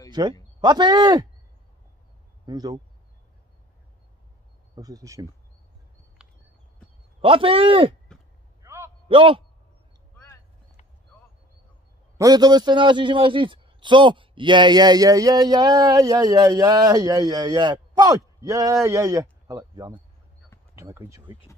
jedině. Chlapi! Oni už jdou. Už je slyším. Chlapi! Jo! No je to ve scénáři, že máš říct, co? Je, je, je, je, je, je, je, je, je, je, je, pojď! Je, je, je. Hele, děláme, děláme joyky.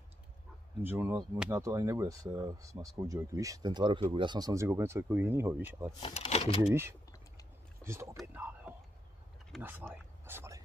Jenže ono, možná to ani nebude s, eh, s maskou joyk, víš? Ten tvar chvilku. Já jsem samozřejmě koupil něco jako jiného, víš? Ale takže víš, že jsi to objednal, jo? Na svaly, na svaly.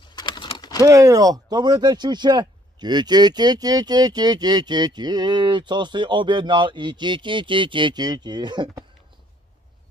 Ty jo, to budete čuče. Ti, ti, ti, ti, ti, ti, ti, ti, ti, co si objednal i ti, ti, ti, ti, ti, ti.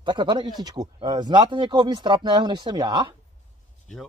Takhle, pane Itičku, eh, znáte někoho víc trapného, než jsem já? Jo.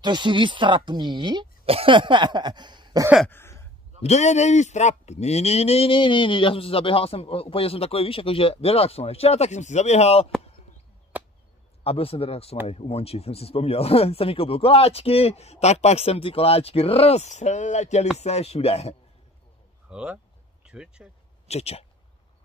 To jsi víc trapný? Kdo je nejvíc trapný? Ní, ní, ní, ní, ní. Já jsem si zaběhal, jsem, úplně jsem takový, víš, jakože vyrelaxovaný. Včera taky jsem si zaběhal a byl jsem vyrelaxovaný u Monči, jsem si vzpomněl. jsem jí koupil koláčky, tak pak jsem ty koláčky rozletěly se všude. Hele, člověče, Čeče.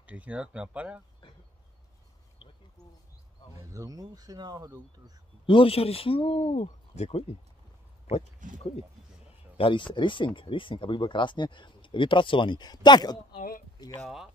teď mě tak napadá. Nezomnul si náhodou trošku. Jo, Richard, jo. Děkuji. Pojď, děkuji. Já rysing, rysing, aby byl krásně vypracovaný. Tak, No, ale já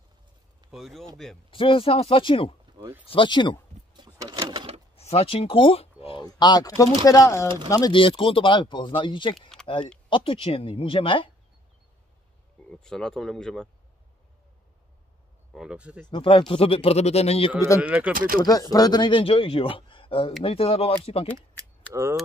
pojdu objem. přiveze se nám svačinu. Svačinu. Svačinku. A k tomu teda eh, máme dietku, on to právě poznal, Jíček. Eh, otučený, můžeme? Co na tom nemůžeme? No dobře. No právě pro tebe, pro tebe to není jakoby ten, to tebe, pro tebe to není ten joyk, že jo? Eh, nevíte za dlouho přípanky?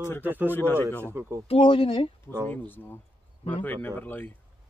Cirka půl hodiny říkal. Půl hodiny? Plus No. minus, no. Má.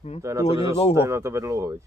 Hm, To je na půl tebe, hodiny dost, dlouho. to je na tebe dlouho, viď?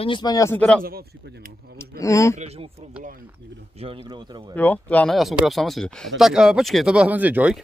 Eh, nicméně já jsem teda... Jsem zavolal v případě, no. Ale už Mm. byl, že mu furt volá někdo. Že ho někdo otravuje. Jo, to já ne, já jsem teda psal myslím, že. Tak uh, počkej, to byl samozřejmě joyk.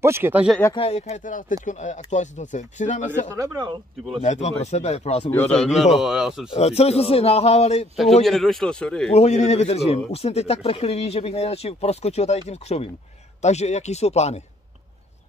Počkej, takže jaká je, jaká je teda teď uh, aktuální situace? Přidáme se... to nebral? Ty vole, Ne, to mám pro sebe, pro nás jsem Jo, takhle, no, já jsem si Eh, Co bychom si nahávali, Tak půl, to mě hodiny, nedošlo, sorry. půl hodiny nevydržím. Už jsem teď tak prechlivý, že bych nejradši proskočil tady tím skřovím. Takže jaký jsou plány?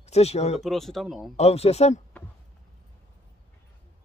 Chceš, No, eh, doporučil si tam, no. ale přijel jsem?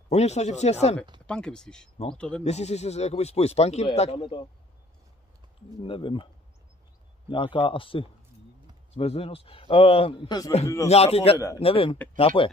Oni se, že přijel jsem. Panky myslíš? No. to vím. Jestli no. si se jakoby spojit s Pankem, je? tak to? nevím. Nějaká asi zmrzlinost. Uh, Zmrzlinost nějaký, ka- ne? nevím, nápoje.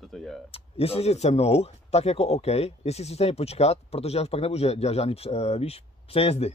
Co to je? Jestli jsi se mnou, tak jako OK. Jestli si stejně počkat, protože já už pak nebudu dělat žádný, uh, víš, přejezdy.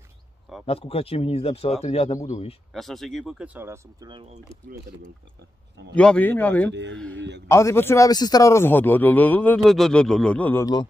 Chápu. Nad kukačím hnízdem se ty dělat nebudu, víš? Já jsem si k pokecal, já jsem chtěl, aby to chvíli tady byl Tak, Já vím, já vím. Ale ty potřebuje, aby se teda rozhodl.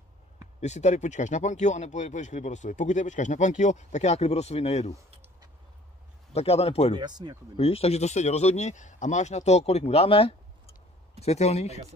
Jestli tady počkáš na Pankio, anebo pojedeš k Liborosovi. Pokud tady počkáš na Pankio, tak já k Liborosovi nejedu. Tak já tam nepojedu. Jasný, jako Víš, takže to se děje rozhodni a máš na to, kolik mu dáme? Světelných? Tak.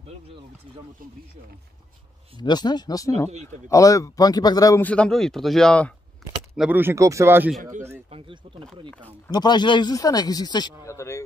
Jasně, jasně, no. Ale Panky pak teda musí tam dojít, protože já nebudu už někoho převážet. Panky už, panky už potom nepronikám. No právě, že tady zůstane, jestli chceš,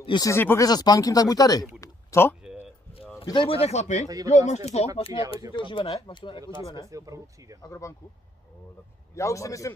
jestli si pokecat s pankem, tak buď tady. Co? Vy tady budete chlapi? Jo, máš tu co? Máš nějakou přijde, tě oživené? Máš tu nějakou Otázka, oživené? Agrobanku? No, tak- Já už si myslím,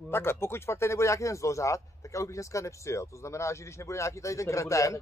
no. takhle, pokud fakt tady nebude nějaký ten zlořád, tak já už bych dneska nepřijel. To znamená, že když nebude nějaký tady ten To kretén,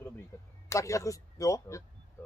tak jako, jo,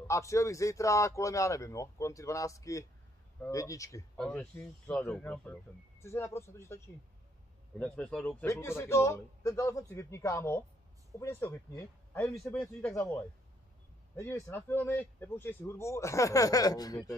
a přijel bych zítra kolem, já nevím, no, kolem ty 12, Jedničky. Takže sladou prostě. 31% to ti stačí. Jinak jsme sladou přes Vypni si taky to, mluvili. ten telefon si vypni, kámo. Úplně si ho vypni. A jenom když se bude něco dít, tak zavolej. Nedívej se na filmy, nepouštěj si hudbu.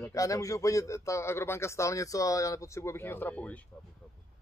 No, Já nemůžu úplně, ta agrobanka stále něco a já nepotřebuji, abych Já měl trapu, víš?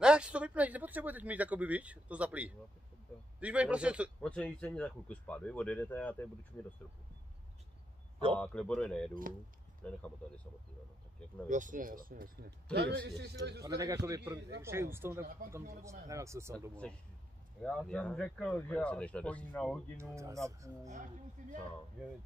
Ne, jak si to vypne, nepotřebuje teď mít jakoby, víš, to zaplý. No, Když budeš prostě něco, On se chce za chvilku spát, vy odjedete a já tady budu čumět do stropu. Jo. A k Liborovi nejedu, nenechám ho tady samotný, no, tak jak nevím. Jasně, jasně, jasně. Ale tak jako přeji ústou, tak potom nevím, jak se dostal domů. no. Já Já? jsem řekl, že aspoň na hodinu, na půl, No, že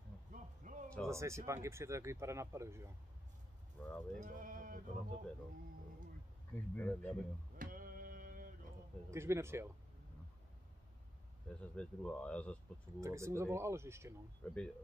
co? Zase si pánky přijde, tak vypadá na padu, že jo? No já vím, no, je to na tebe, no. když by Nevím, já bych- nepřijel. Když by nepřijel. To je zase věc druhá, já zase potřebuju, Tak aby jsem zavolal Aleš ještě, no. aby,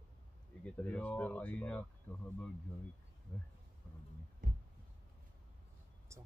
Iggy tady Jo, a jinak tohle byl Jolik.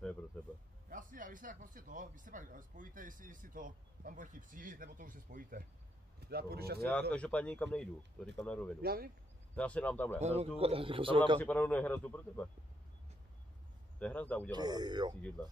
To je pro tebe. Jasně, a vy se tak prostě to, vy se pak spojíte, jestli, jestli to tam bude chtít přijít, nebo to už se spojíte. Já půjdu No, časem. já každopádně nikam nejdu, to říkám na rovinu. Já vím. Já si dám tamhle No, hrazdu, ko- ko- tam mám ko- připravenou hrazdu pro tebe. To je hrazda udělaná, Jo. ty židle.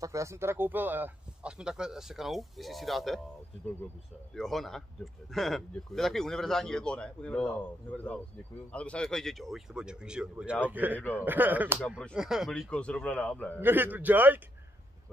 Takhle, já jsem teda koupil eh, aspoň takhle sekanou, jestli si dáte. Wow, ty byl globuse. Jo, ne. Dobře, děkuji. To je takový univerzální Děkuji. jedlo, ne? Univerzál. No, univerzál. děkuji. Ale to jsem takový děťových, to byl děťových, že jo? Já vím, no. Já říkám, proč mlíko zrovna nám, ne? No je to joik.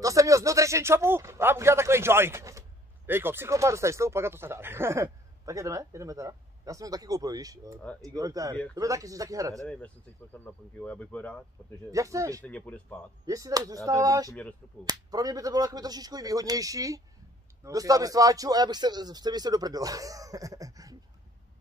To jsem měl z nutrition shopu, mám udělat takový joik. Jejko, psychopat, dostaneš slovo, pak a to se dá. tak jedeme, jedeme teda. Já jsem taky koupil, víš. A Igor, Ten. jak To byl chceš? taky, jsi taky Já herec. nevím, jestli chceš počkat na punky, já bych byl rád, protože Jak chceš? Stejně půjde spát. Jestli tady já zůstáváš, budu mě pro mě by to bylo jako trošičku výhodnější. No, Dostal okay, bych sváču a já bych se, se mi se do prdela.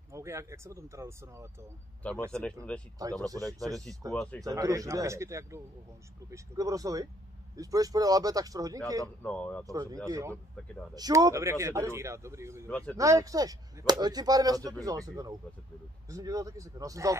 No, okay, jak, jak se potom teda dostanu, ale to... Tam se než na desítku, Tady tam půjdeš na desítku a jsi to je tam to jak jdou, pěšky. Klebrosovi? Když půjdeš po Labe, tak čtvrt Já hodinky. tam, no, já tam Čtvrt jsem, já jsem to taky dádat. Šup! Dobrý, jak je 20 nebudu minut. hrát, dobrý, dobrý. 20 Ne, jak chceš. 20 Tím pádem já jsem 20 taky minut, vzal sekanou. 20 minut. Já jsem dělal taky sekanou. Já jsem vzal,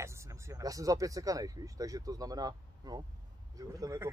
já jsem vzal pět sekaných, víš, takže to znamená, no, že už tam jako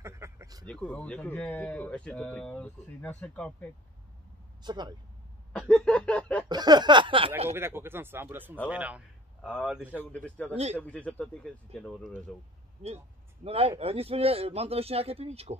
Děkuju, No, děkuju, takže děkuju, ještě to prý, eh, děkuju. si nasekal pět. sekaných. Tak ok, tak pokud jsem sám, bude jsem zvědav. A když tak, kdybys chtěl, tak se můžeš zeptat, jak jestli tě neodvezou. No ne, eh, nicméně mám tam ještě nějaké pivíčko.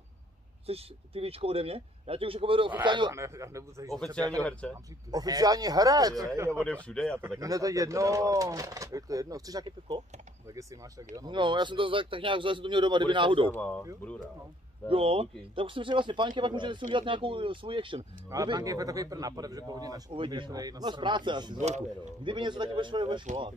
Chceš pivíčko ode mě? Já tě už jako vedu oficiálního, Já ne- já nebudu tady- Oficiálního herce? Oficiální herec. Je, já budem všude, já to taky. Mně to jedno, je to jedno. Chceš nějaké pivko? Tak jestli máš, tak jo. No, já jsem to tak, tak nějak vzal, jsem to měl doma, kdyby náhodou. tak. Budu rád. No. Jo, tak už si vlastně panky, pak můžete si udělat nějakou svůj action. Ale Kdyby- tanky je takový prd nápad, že pohodně naš. Uvidíš, no. na No z práce asi, z velku. Kdyby něco taky vešlo, nebo šlo.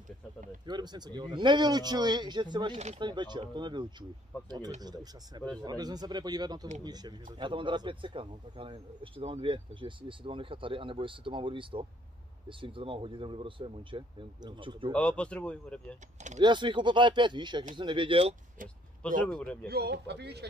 Jo, kdyby se něco dělo, tak Nevylučuji, že třeba všichni staní večer, to nevylučuji. Fakt to, to, vyšlo. to už asi se Ale najít. jsem se bude podívat na to vouchniště. Já tam mám teda pět sekan, no, tak já nevím, ještě tam mám dvě, takže jestli, jestli to mám nechat tady, anebo jestli to mám odvízt to. Jestli jim to tam mám hodit, nebo do své monče, jen, jen No, čuk, to čuk. O, mě. No, Já jsem jich koupil právě pět, víš, jak jsem nevěděl. Pozdravuj ode mě.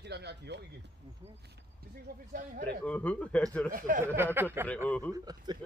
ti dám nějaký, jo, Iggy. Ty jsi už oficiální Pre uhu, jak to dostane, jako pre uhu.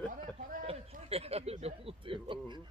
Pane, pane herec, Ty uhu.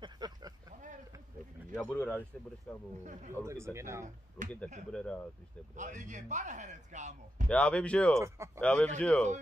Dobrý, Já budu rád, když ty budeš kámo. A Luky taky. Luky taky bude rád, když ty bude rád. Iggy, pane herec, kámo. Já vím, že jo. Já vím, že jo.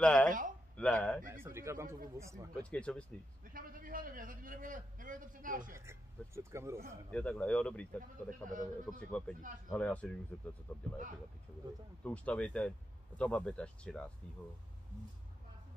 Ne, ne. Ne, jsem říkal tam blbost. no. Počkej, co myslíš? Necháme to vyhledově, zatím to nebude, nebude to přednášet. Před kamerou. Jo takhle, jo dobrý, tak to necháme jako překvapení. Ale já se jdu zeptat, co tam dělá, jako za pičoviny. To už staví ten, to má být až 13.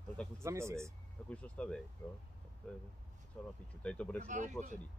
No tak už Za to měsíc. staví, tak už to staví, no. Tak to je docela na piču, tady to bude všude uplocený.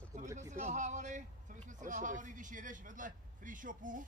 Tak Co bychom si to. nalhávali, co bychom si Ale nalhávali, když jedeš vedle free shopu,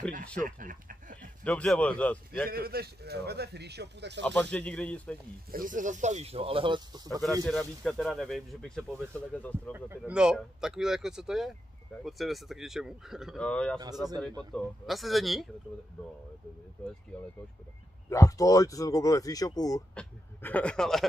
Free shopu. Dobře, moc zas. když Jak to? vedle, No. vedle free shopu, tak A pak, že nikdy nic není. Takže se zastavíš, no, ale hele, to jsou Akorát takový, ty ramítka teda nevím, že bych se pomyslel takhle za strom na ty ramítka. no, takový jako co to je? Tak. Potřebuje se to k něčemu. No, já jsem Nasazení, tady pod to. Nasazení? No, je to, je to hezký, ale je to škoda. Jak to? To jsem koupil ve free shopu. ale...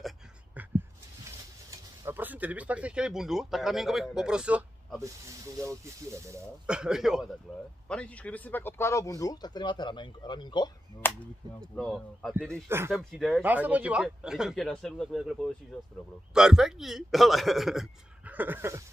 A prosím tě, kdybys pak teď chtěli bundu, tak Ramínko ne, bych poprosil, Abych to udělal čistý ramena. Jo. Takhle. pane Jitíčku, kdyby si pak odkládal bundu, tak tady máte ramínko. ramínko. No, kdybych měl No, a ty když sem přijdeš Mám a se podívat? tě, něčím tě nasedu, tak mě takhle pověsíš na strom, no. Perfektní, hele.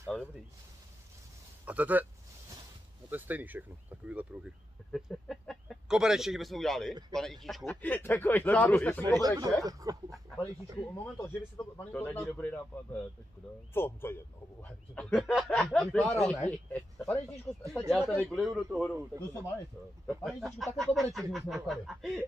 Ale dobrý. A to je, No to je stejný všechno, takovýhle pruhy. Kobereček bychom udělali, pane Itíčku. Takovýhle kobereček. Pane Itíčku, moment, že by si to... Pane, To není dobrý nápad, ne, trošku, no. Co? To je jedno. Vykládal, ne? Pane Itíčku, stačí Já tady gluju do toho hru. To jsem malý, co? Pane Itíčku, takhle kobereček, bychom nechali.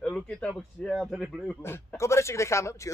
Luky tam je, já tady bluju. Kobereček necháme, počkej.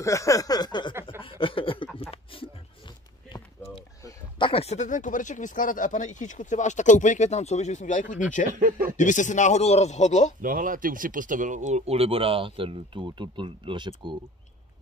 No, Takhle, chcete ten kobereček vyskládat, a pane Ichíčku, třeba až takhle úplně k Větnamcovi, že bychom udělali chodníček? Kdybyste se náhodou rozhodlo? no hele, ty už si postavil u, u Libora ten, tu, tu, tu leševku.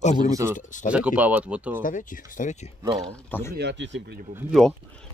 A budeme to Musel sta- stavěti. zakopávat o to. Stavěti, stavěti. No, dobrý, já ti s tím klidně pomůžu. Jo.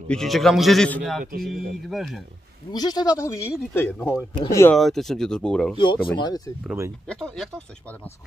Ichíček nám může říct. Nějaký dveře. Můžeš tady dát toho vyjít, to je jedno. Jo, teď jsem ti to zboural. Jo, to jsou malé věci. Promiň. Jak to, jak to chceš, pane Masko?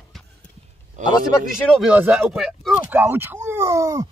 A vlastně pak, když jenom vyleze a úplně, "Uh, v kávočku, uh, uh."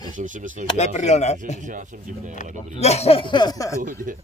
Já jsem si myslel, že, je já, jsem, ne? že, že já jsem divný, ale dobrý.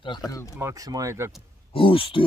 Tak maximálně tak Hustý.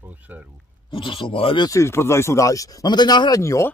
po seru. No to jsou malé věci, proto tady jsou dáš. Máme tady náhradní, jo?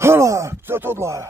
Hele, co je tohle?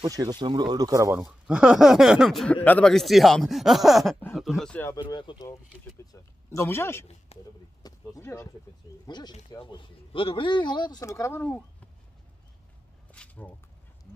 Počkej, to si vemu do, do karavanu. Já to pak vystříhám. A tohle si já beru jako to, místo čepice. No můžeš? To je dobrý. To Můžeš. Můžeš. To je dobrý, hele, to jsem do karavanu.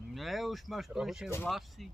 Ne, už máš konečně vlasy.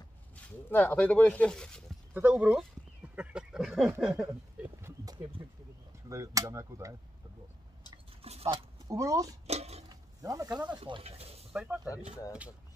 Ne, a tady to bude ještě... Chcete ubrus? Tady dáme jako ten. Tak, ubrus. Děláme. To tady pak Tady ne, tak přece ne.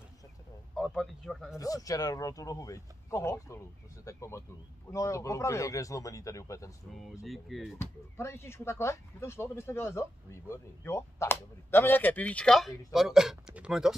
Ale pan Ičivak ne, Ty jsi včera rovnal tu nohu, viď? Koho? Na stolu, to si tak pamatuju. No jo, to bylo úplně někde zlomený tady úplně ten stůl. No, To díky. Pane Ičičku, takhle? By to šlo, to byste vylezl? Výborný. Jo, tak. Dobrý. Dáme nějaké pivíčka? Panu... Momentos.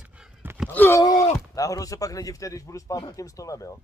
Náhodou se pak nedivte, když budu spát pod tím stolem, jo?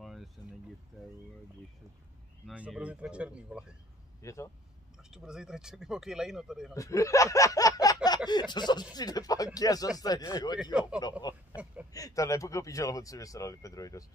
Ale se nedivte, vole, když se na To něj bude zítra černý, vole. Je to? To bude zítra černý oky lejno tady, no. Co se přijde panky a co se děje hodí hovno. To nepokopíš, ale on si vysral Pedroidos.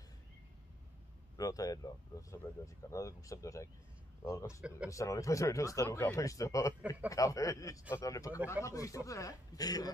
No to je jedno, no, to jsem neměl říkat, no už jsem to řekl. No, vysral Pedroidos tady, chápeš to? Chápeš, to tam nepokopíš. víš, co to je?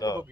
No. No.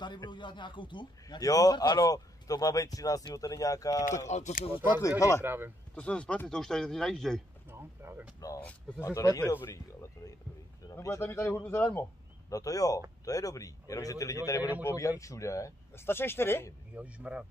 Tady budou dělat nějakou tu? Nějaký Jo, koncert? ano, to má být 13. tady nějaká... Tak, ale to jsme se To spletli, je hele, to jsme se spletli, to už tady najížděj. No, právě. No, To a to není dobrý, ale to není dobrý. To No budete mít tady hudbu zadarmo. No to jo, to je dobrý. Jenomže ty lidi tady budou pobíhat všude. Stačí čtyři? Jo, mrad.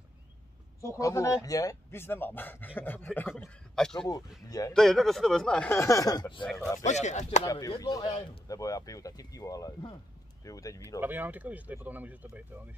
Jsou chlazené? Mně? Víc nemám. Až komu? Mně? To je jedno, kdo si to vezme. Já Počkej, až tě já dáme víno, a já. Nebo já piju taky pivo, ale piju teď víno. Hlavně vám říkali, že tady potom nemůžete být, jo, když...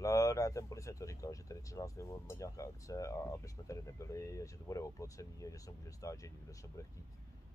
No, ne, ten policajt to říkal, že tady 13 nebo má nějaká akce a aby jsme tady nebyli, že to bude oplocený a že se může stát, že někdo se bude chtít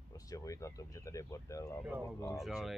prostě hojit na tom, že tady je bordel a bla, bla, No, bla, bohužel,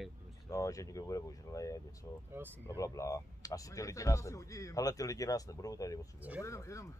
No, že někdo bude ožralej a něco, Jasný. bla, bla, bla. Asi ty lidi nás ne... Ale ty lidi nás nebudou tady odsuzovat. Jenom, jenom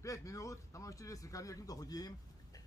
pět minut, tam mám ještě dvě strkany, jak jim to hodím.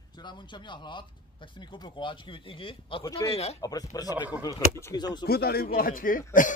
Včera Monča měla hlad, tak si mi koupil koláčky, viď Iggy? A Počkej, ne? a proč, proč jsi nekoupil chlebíčky za 80 Chutnali jim koláčky? Proč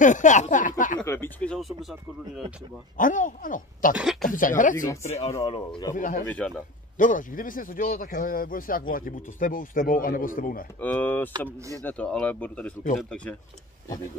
jsi nekoupil chlebíčky za 80 korun, ne třeba? Ano, ano. Tak, oficiální herec. Ano, ano, já mám žádná. Dobro, kdyby si něco dělal, tak eh, bude se jak volat, buď to s tebou, s tebou, anebo s tebou ne. Uh, jsem, jde to, ale budu tady s Lukinem, takže...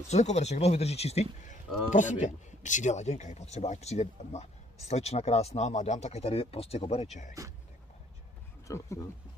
Co ten koverček, dlouho vydrží čistý? Uh, Prosím tě, přijde laděnka, je potřeba, ať přijde ma, slečna krásná, madam, tak je tady prostě kobereček.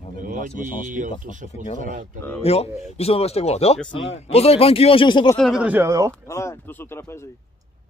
No, bude zpívat, to no, se to mělo. postará tady. Jo, když jsem vlastně volat, jo? Jasný. Pozdrav panky, že už jsem prostě nevydržel, jo? Hele, to jsou trapezy.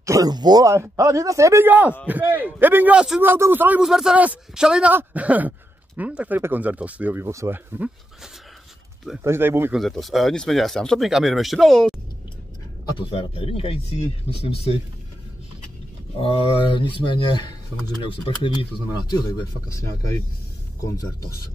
To je vole, hele, mějte se, jebingas! Jebingas, před autobus, trolejbus, Mercedes, šalina! hm, tak tady je koncertos, ty vývozové. Hm? Takže tady budou mít koncertos. E, nicméně já jsem stopník a my jdeme ještě dolů. Atmosféra tady je vynikající, myslím si. E, nicméně, samozřejmě už se prchlivý, to znamená, ty tady bude fakt asi nějaký koncertos.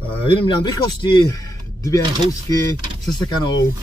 E, jenom dělám rychlosti, dvě housky se sekanou,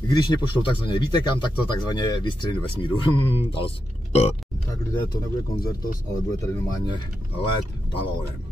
když mě pošlou takzvaně víte kam, tak to takzvaně vystřelím do vesmíru. Hm, Talos. Tak lidé, to nebude koncertos, ale bude tady normálně let balónem.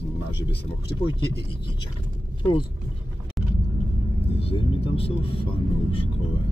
Znamená, že by se mohl připojit i itíček. Plus. Tam jsou fanouškové.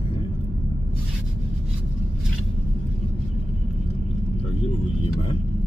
Takže uvidíme.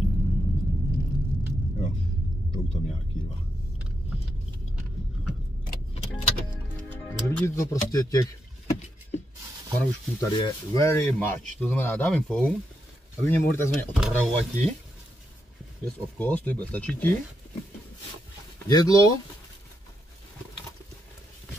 Jsou tam nějaký dva. Takže vidíte to prostě těch fanoušků tady je very much. To znamená, dám jim phone, aby mě mohli takzvaně otravovat ti. Yes, of course, to bude stačit ti. Jedlo.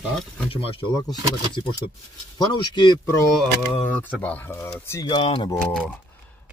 Tak, ten, čo má ještě olakosa, tak si pošle fanoušky pro uh, třeba uh, cíga, nebo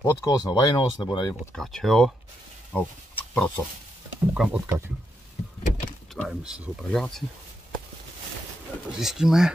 odkos, nebo vajnos, nebo nevím odkaď, jo? No, pro co? Koukám odkaď. To nevím, jestli jsou Pražáci. To zjistíme.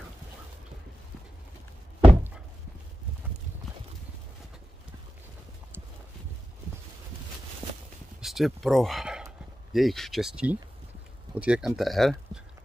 Prostě pro jejich štěstí od těch MTR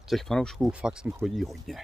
těch fanoušků fakt sem chodí hodně.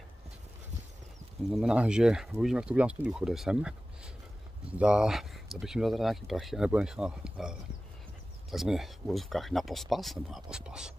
To znamená, že uvidíme, jak to udělám s tím důchodem. Zda, zda bych jim dal teda nějaký prachy, nebo nechal eh, takzvaně v úvozovkách na pospas, nebo na pospas.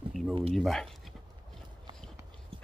Uvidíme, uvidíme.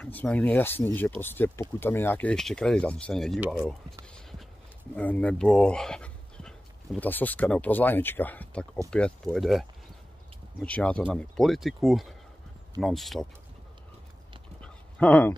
Nicméně mě jasný, že prostě pokud tam je nějaký ještě kredit, tam se nedíval, jo. Nebo, nebo ta soska, nebo prozvánečka, tak opět pojede Začíná to na mě politiku non-stop.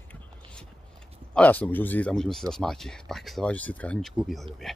Ale já se můžu vzít a můžeme si zasmáti. Tak, zavážu si tkaničku výhledově.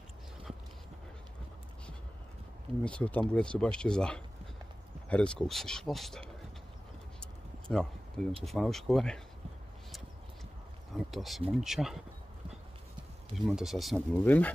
Nevím, co tam bude třeba ještě za hereckou sešlost. Jo, tady jsou fanouškové. Máme to asi Monča. Takže moment se asi mluvím.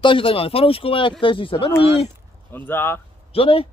Takže tady máme fanouškové, kteří se jmenují Honza. Johnny,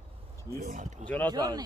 Jonathan.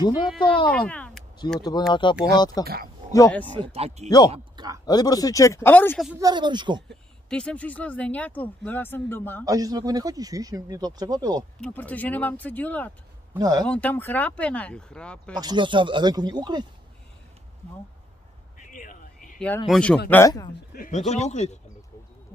Jonathan. Cílo, to byla nějaká pohádka. Jo, jo. Librosiček. A Maruška, co ty tady, Maruško? Ty jsem přišla z Deňáku, byla jsem doma, A že jsem takový nechodíš, víš, mě to překvapilo. no protože nemám co dělat. Ne, On tam chrápe, ne? tak si udělal třeba venkovní úklid. No. Já ne, Mončo, to ne? Venkovní úklid.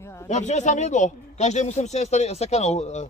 Já, Já přines nám jdlo. Každému jsem přines tady sekanou. eh,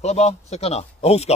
Chleba, sekaná. A houska.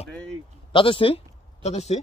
Dáte si? Dáte si?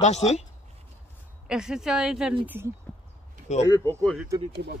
Dáš si? Já se celý ten... Jo. Dítě má...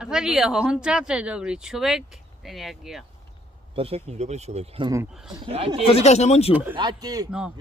A tady je Honza, to je dobrý člověk, ten jak já. Perfektní, dobrý člověk. Co říkáš na Monču? Tati, No.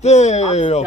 Ty jo.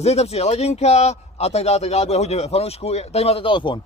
Zítra přijde ladinka a tak dále, tak dále, bude hodně fanoušků. Tady máte telefon.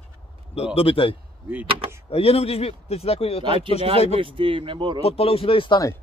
Do, No. dobitej. Vidíš. Jenom když by, teď si takový, tak trošku tady pod, nebo pod palou si tady stany.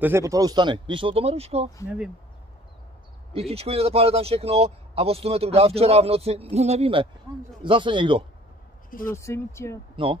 Teď si pod palou stany. Víš o tom, Maruško? Nevím. Ištičku jde zapálit tam všechno a o 100 metrů dál včera v noci, no nevíme. Zase někdo. Prosím tě. No.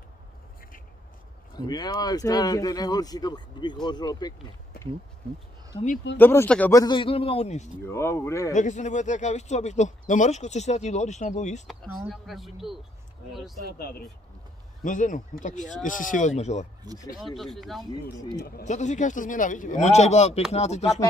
Já, To je ten, nejhorší, to bych hořelo pěkně. To mi podíš. Tak budete to jídlo nebo tam odníst? Jo, bude. Jak jestli nebudete, jaká víš co, abych to... No Maruško, chceš si dát jídlo, když to nebudu jíst? No, No zenu, no tak jestli si vezmeš, ale. No to si dám. Co to říkáš, ta změna, víš? Monča byla pěkná, teď trošku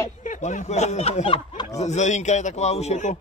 malinko zelinka je taková už jako...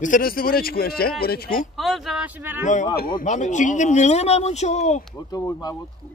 Vy jste dnesli vodečku ještě? Vodečku? Honza, máš mi No jo. Máme, všichni milujeme, Mončo. Už má vodku.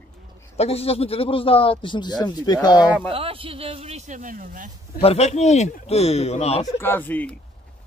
Tak když si jsme chtěli rozdát, když jsem si sem spěchal. To je dobrý semeno, ne? Perfektní. Ty jo, nás.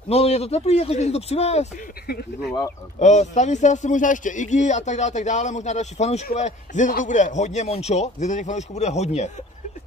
No je to teplý, jako když to přivez. No, Uh, staví se asi možná ještě Iggy a tak dále, tak dále, možná další fanouškové. Zde to bude hodně, Mončo, zde těch fanoušků bude hodně.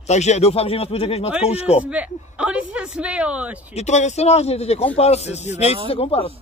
Takže doufám, že jim aspoň řekneš sme- Oni se smějou ještě. Ty to máš ve scénáři, teď je kompars, směj si se kompars.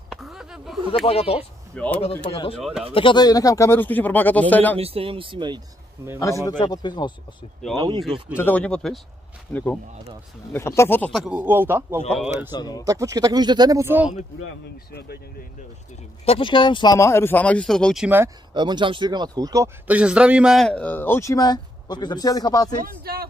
To je plagatos? Jo, Plagatos, plagatos? jo, dávej. Tak já tady nechám kameru skutečně pro plagatos, tady No, my, my stejně musíme jít. My A nesli to třeba být- podpis, no, asi. asi. Jo, na uníkovku. Chcete hodně podpis? Děkuju. No, to asi ne. Nechám. Tak foto, tak u auta? U auta? Jo, to no. Tak počkej, tak vy už jdete, nebo co? No, my půjdeme, my musíme být někde jinde ve čtyři už. Tak počkej, já jdu s váma, já jdu s váma, když se rozloučíme. Eh, Monča nám 4 km chůžko. Takže zdravíme, eh, loučíme. Počkej, jste přijeli chlapáci?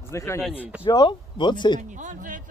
Z Nechanic. Jo? To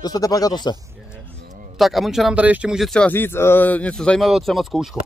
Dostanete plakatose. Tak a Monča nám tady ještě může třeba říct uh, něco zajímavého, třeba mat zkoušku.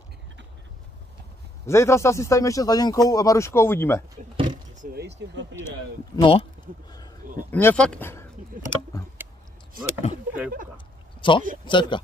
Zítra se asi stavíme ještě s Laděnkou a Maruškou, uvidíme. Se dej s tím papírem. No. Mě fakt... Co? Cévka.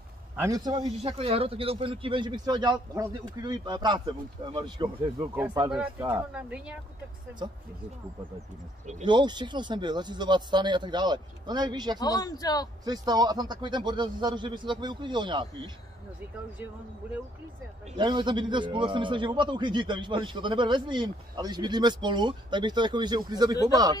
A mě třeba, když jako je hro, tak mě to úplně nutí ven, že bych třeba dělal hrozně uklidový eh, práce, eh, Maruško. Přes byl Já jsem koupat byla dneska. teď na Deňáku, tak jsem... Co? Můžeš koupat taky dneska. Jo, všechno jsem byl, zařizovat stany a tak dále. No ne, víš, jak jsem tam se stalo a tam takový ten bordel zezadu, že by se takový uklidil nějak, víš? No říkal, že on bude uklízet. tak- Já nevím, tam bydlíte spolu, tak si myslím, že oba to uklidíte, víš, Maruško, to neber vezmím, ale když bydlíme spolu, tak bych to jako víš, že uklidil bych To oba. dobrý.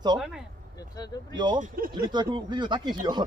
Co? Pane, Docela dobrý. Jo, že bych to jako uklidil taky, že jo.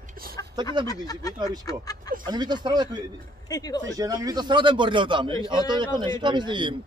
Taky tam bydlíš, víš, Maruško. A mě by to stralo jako, Jo. jsi žena, mě by to stralo ten bordel tam, víš, ale to jako neříkám, že jim.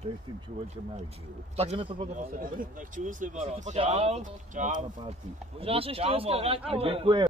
To je s tím člověkem nájít, Takže mi to bylo prostě. Tak čuju si, Baro. Čau. Čau. Na. Možná se ještě Čau, dneska vrátíme. A děkuji.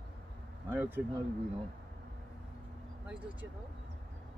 Majo všechno lidí, no. Máš do čeho?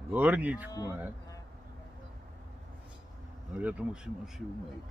Horničku, ne? No, že to musím asi umýt.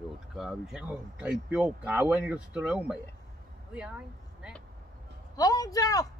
Jo, od kávy. Jako, tady pijou kávu a nikdo si to neumeje. No jaj, ne. Honzo!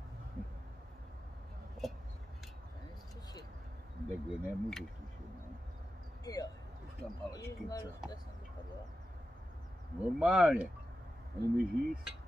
Takhle nemůžu slyšet, ne? Jo. Už tam ale dopadla. Normálně. Umíš jíst?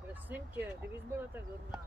Prosím tě, kdybys byla tak hodná.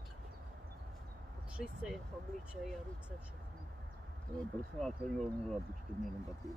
V obličeji a ruce všechno. No, prosím vás, tady rovnou zapičte mě ten papír.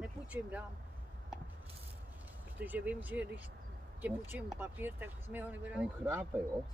Nepůjčím dám. Protože vím, že když tě No. půjčím papír, tak už mi ho nebude On chrápe, jo?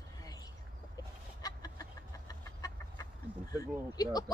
Proč tak dlouho chrápe?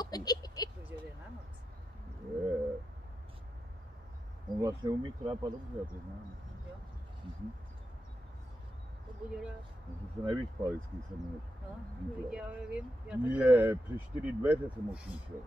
protože jde na noc. Je. On vlastně umí chrápat dobře, já to znám. Jo. Mhm. To. Já jsem se nevyspal, vždycky jsem mu... No, to já vím. Já taky Je, přes čtyři dveře jsem ho slyšel.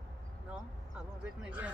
No, a on řekne, že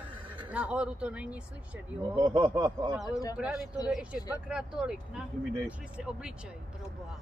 nahoru to není slyšet, jo? No, Nahoru právě to jde ještě dvakrát tolik. Na, Ještě mi dej. Tři si obličej, pro boha.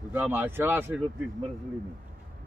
To tam máš, celá se do ty zmrzliny.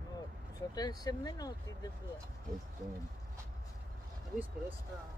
No, co to je semeno, ty debile? To je tam. Buď prostá.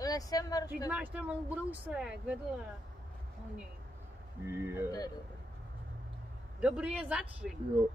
Ale jsem Ty Maruška. máš tam brousek vedle. Oni. Je dobrý. Je za tři. Jo.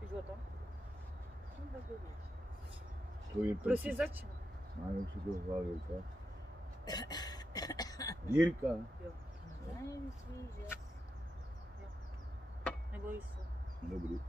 Víš o tom? Tak. To je pěkný. začne? Máš si to vzal, Jirka. Jirka. Nejvíc víš, Neboj se. Dobrý.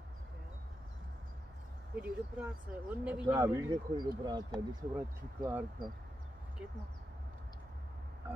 Jo. Chodí do práce, on A nevidí. já mu- že chodí do práce, kdy se vrací Klárka. Květno. A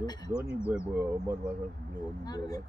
do, do ní bude bojovat, oba dva zase budou o ní bojovat.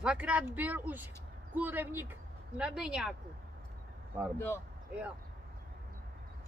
Dvakrát byl už kůrevník na Deňáku. Farma. No, Jo.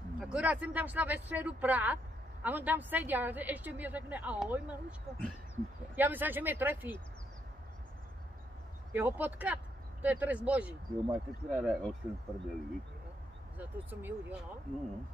Hmm. Akorát jsem tam šla ve středu prát a on tam seděl a ještě mi řekne ahoj Maruško. Já myslím, že mě trefí. Jeho potkat, to je trest boží. Máš taky ráda osm v prdeli, víš? Za to, co mi udělal. No, no.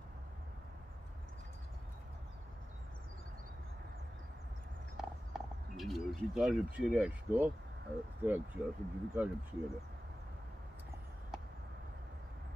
Říká, že přijede až to, a to jak přijel, jsem ti říkal, že přijede.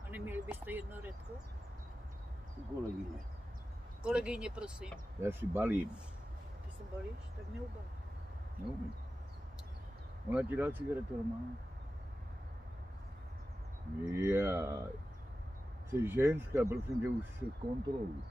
A neměli byste jedno redko? Tu kolegyně. Kolegyně, prosím. Já si balím. Ty se balíš, tak neubal. Neumím. Ona ti dá cigaretu normálně. Jaj. Jsi ženská, prosím tě, už se kontroluj.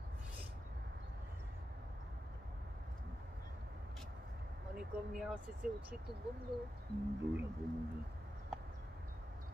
Moniko měla si si utřít tu bundu. To už nepomůže.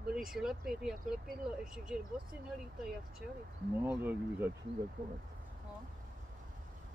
Byli šlepit, jak lepidlo, ještě že bosy nelítají jak včely. No, to už začnu takové. No.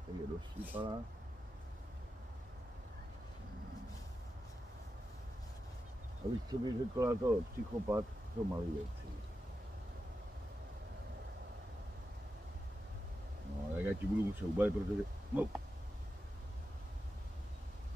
To je dost vypadá. A víš, co by řekl na to psychopat, to malé věci. Tak já ti budu muset ubalit, protože... No,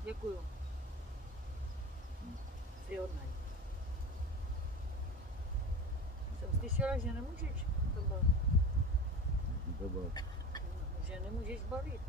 Děkuju. Jsi hodnej. Jsem slyšela, že nemůžeš to balit. to bylo... Že nemůžeš balit.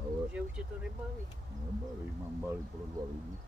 Ale Že už tě to nebaví. nebalí, mám balí pro dva lidi.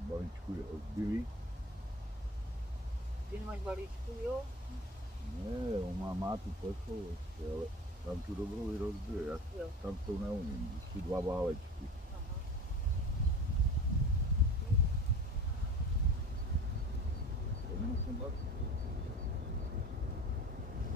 Balíčku je odbylý. Ty nemáš balíčku, jo? Ne, on má, má tu plechou ještě, ale tam tu dobrou i rozbije. Já Jo. tam to neumím, vždycky dva válečky. Aha.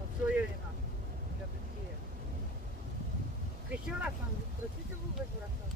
A co je jinak? Slyšela jsem, proč jsi to vůbec vracel?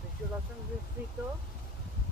Slyšela jsem, že jsi to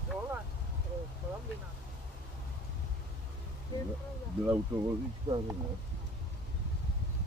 dole, Byla u toho vozíčka, že ne?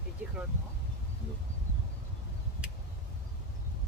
Pětikrát, no? Jo.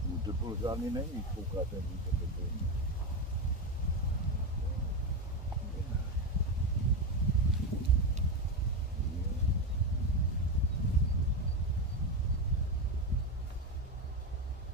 No, to byl žádný není, koukáte, víte, to bylo.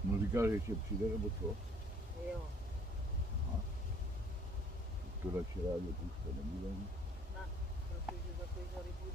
No říkal, že ještě přijde nebo co? To radši rádi pustit nebudem. protože za to za rybu.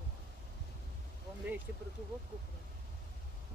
On jde ještě pro tu vodku. prý.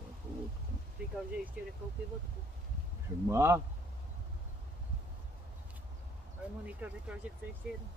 Jako vodku. Říkal, že ještě jde koupit vodku. Že má? Ale Monika řekla, že chce ještě jednu.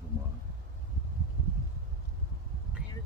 Že má.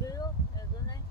Jo, je to ne.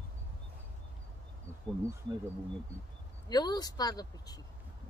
Aspoň usne, že bude klid. Nebudu spát do piči.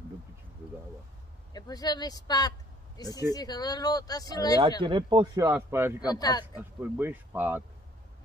Do piči to dává. Spát. Já jsi ti- si hlenout asi Ale já tě ležel. nepošel aspoň, já říkám, No tak. as, aspoň budeš spát.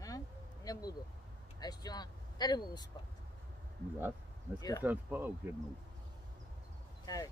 Hm? Nebudu. A ještě mám, tady budu spát. Můžeš? Dneska Jo. jsem spala už jednou. Tady.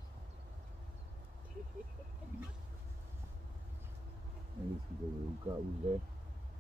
Vždycky to ruka už jde.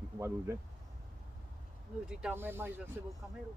Chytovat už jde? No, ty tam máš za sebou kameru.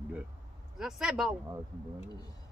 Jde. Za sebou. Ale jsem to nevěděl. Proto jsem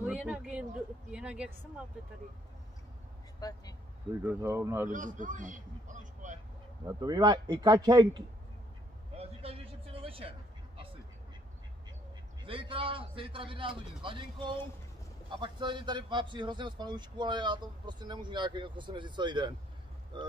No jinak, jen, jinak jak se máte tady? Špatně. Stojí do zónu a dobře to snaží. Já to vím, i kačenky. Říkají, že ještě přijdu večer. Asi. Zítra, zítra v 11 hodin s Laděnkou. A pak celý den tady má přijít hrozně moc panoušků, ale já to prostě nemůžu nějak jako se mezi celý den.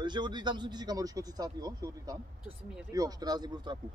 Eh, Že odlítám, jsem ti říkal, Maruško, 30. že odlítám? To si mi říkal. Jo, 14 dní budu v traku.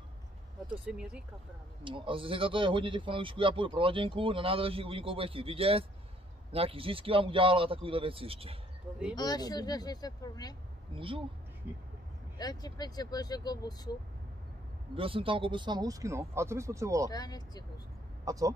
No to si mi říkal právě. No a zítra to je hodně těch fanoušků, já půjdu pro Laděnku, na nádraží uvidím, bude chtít vidět. Nějaký řízky vám udělal a takovýhle věci ještě. To vím. Ale že to pro mě. Můžu? Já ti peču pojď jako busu. Byl jsem tam, koupil jsem tam housky, no. Ale co bys potřebovala? To já nechci kus. A co?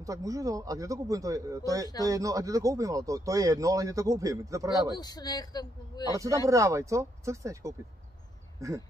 No tak můžu to. A kde to koupím? To je, to je, to je jedno, a kde to koupím? Ale to, to je jedno, ale kde to koupím? Ty to No prodávají. bus nech tam kupuje. Ale co tam prodávají, co? Co chceš koupit?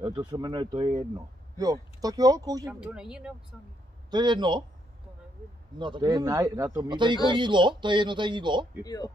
Jo, to se jmenuje, to je jedno. Jo, tak jo, koupím. Tam to není napsané. To je jedno? To nevím. No, tak To je na, na tom A to je jako jídlo? To je jedno, to je jídlo? Jo.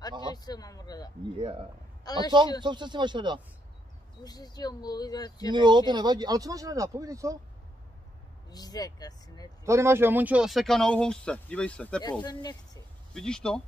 A Aha. ty se mám rada. Yeah. A co? šu- Co přesně máš rada? Můžu ti omluvit, ale No jo, to nevadí. Ale co máš rada? Povídej co? Ždek asi ne. Tady máš, jo, Mončo, sekanou housce. Dívej se, Já teplou. to nechci. Vidíš to?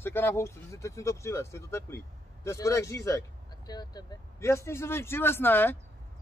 Sekaná v housce, teď- teď jsem to přivez, je to teplý. To je skoro jak řízek. A to je o tebe. Jasně, že jsem to teď přivez, ne?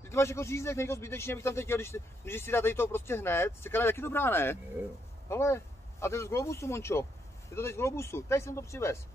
Ty to máš jako řízek, není to zbytečně, abych tam teď jel, když, když si dá tady to prostě hned. Sekaná je taky dobrá, ne? Jo. Ale, a to je z Globusu, Mončo. Je to teď z Globusu, tady jsem to přivez.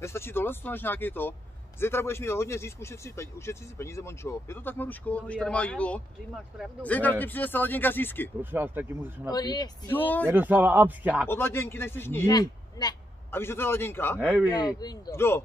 Nestačí tohle, to než nějaký to. Zítra budeš mít hodně řízku, ušetřit, peníze, ušetřit si peníze, Mončo. Je to tak, Maruško, No když je. tady má jídlo? Ty máš pravdu. Zítra Ne. ti přijde saladinka řízky. Prosím vás, taky můžu se napít. Jo, Nedostává abšťák. od laděnky nechceš nic. Ní, Ne. A víš, že to je laděnka? Jo, neví. Kdo?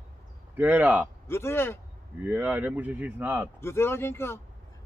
Teda. Kdo to je? Já nemůžeš jít znát. Kdo to je laděnka?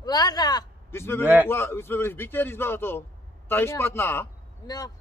Vláda. Když jsme byli, Ne. u- když jsme byli v bytě, když byla to. Ta je Jo. špatná. No,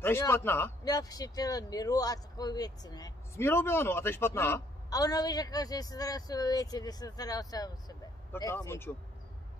Ta je Jo. špatná. měl přítel Miru a takové věci, ne? S Mírou byla no, a ta je špatná. A ono mi řekl, že se teda své věci, že se teda sám o sebe. Tak a, Nechci. Mončo.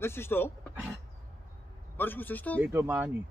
Nechceš to? Marušku, chceš to? Je to mání.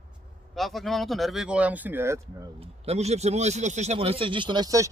Já fakt nemám na to nervy, vole, já musím jet. Nevím. Nemůžu tě přemluvit, jestli to chceš nebo nechceš, když to nechceš.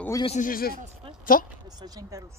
Uh, uvidíme si, že... Co?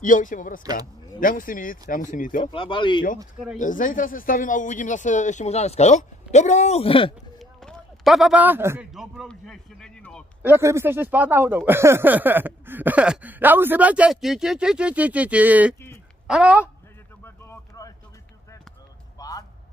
Jo, už je obrovská. Já musím jít, já musím jít, jo? Plabalí. Jo? Zítra se stavím a uvidím zase ještě možná dneska, jo? Dobrou! Pa, pa, pa! Dobrou, že ještě není noc. Jako kdybyste šli spát náhodou. Já musím letět. Ti, ti, ti, ti, ti, ti, ti. Ano?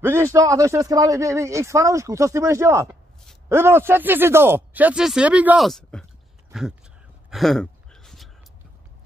Vidíš to? A to ještě dneska máme x fanoušků. Co s tím budeš dělat? Libero, šetři si to! Šetři si, je bingos!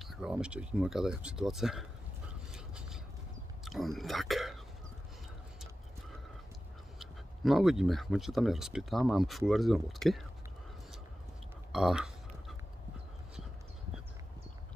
tak vám ještě vidím, jaká situace. Hm, Tak. No uvidíme, Mončo tam je rozpitá, mám full verzi vodky. A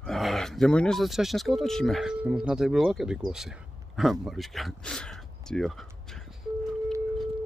a je možné, že se třeba dneska otočíme. Možná tady budou velké biku asi. Maruška. Ty jo.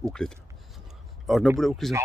Uklid. A odno bude uklizet.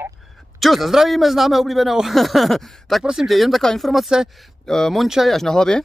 Čus, zdravíme, známe oblíbenou. tak prosím tě, jen taková informace. Eh, Monča je až na hlavě.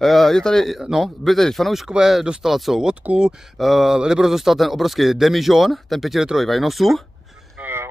Eh, Je tady, no, byli tady fanouškové, dostala celou vodku, uh, Libros dostal ten obrovský demižon, ten pětilitrový vajnosu.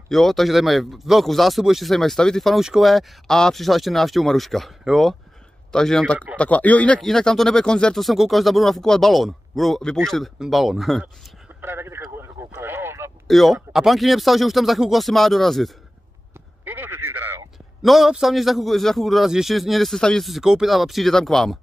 Jo, takže tady mají velkou zásobu, ještě se mají stavit ty fanouškové a přišla ještě na návštěvu Maruška, jo. Takže jenom tak, taková, jo, jinak, jinak tam to nebude koncert, to jsem koukal, že tam budou nafukovat balón. Budou vypouštět balón. Právě taky tak koukal. jo, a panky mě psal, že už tam za chvilku asi má dorazit. No jo, psal mě, že za chvilku, že za chvilku dorazí, ještě někde se staví něco si koupit a přijde tam k vám.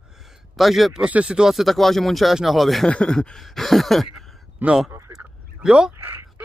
Takže prostě situace taková, že Monča je až na hlavě. no. Jo?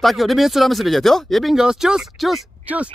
Tak jo, kdyby něco dáme si vědět, jo? Je bingo, čus, čus, čus.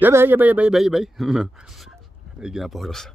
Jebej, jebej, jebej, jebej, jebej. No. Jdi na pohros.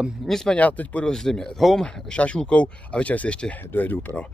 Um, nicméně já teď půjdu s at home, šašůlkou a večer si ještě dojedu pro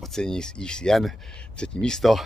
ocenění z ECN, třetí místo.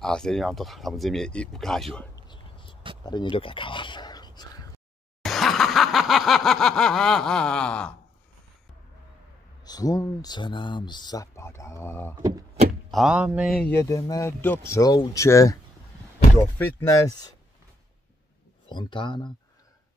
A stejně vám to samozřejmě i ukážu. Tady někdo kakává. Slunce nám zapadá a my jedeme do Přelouče, do fitness Fontána,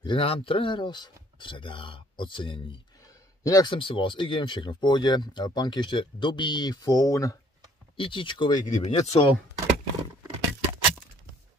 kde nám trenéros předá ocenění. Jinak jsem si volal s Igim, všechno v pohodě. Panky ještě dobí phone Itíčkovi, kdyby něco,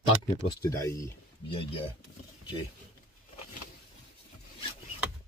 tak mě prostě dají vědět.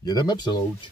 Jedeme přelouč.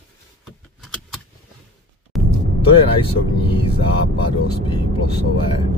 To je najsovní západospí plosové.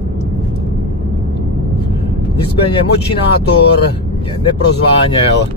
Nicméně močinátor mě neprozváněl.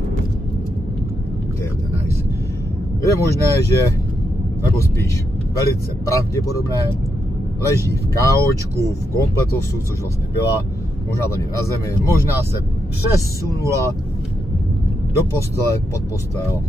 Je to nice. Je možné, že, nebo spíš velice pravděpodobné, leží v káočku, v kompletosu, což vlastně byla, možná tam na zemi, možná se přesunula do postele, pod postel,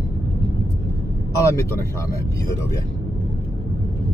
ale my to necháme výhledově.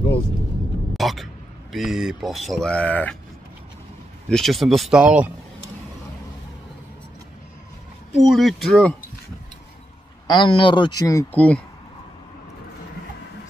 No, tak, píplosové. Ještě jsem dostal půl litr anoročinku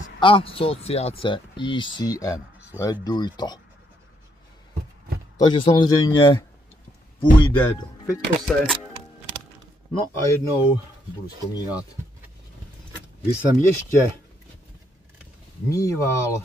z asociace ECM. Sleduj to. Takže samozřejmě půjde do fitnesse. No a jednou budu vzpomínat, když jsem ještě mýval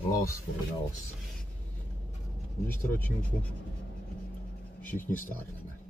los for los. Vidíš to ročníku? Všichni stárneme.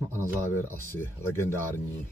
No a na závěr asi legendární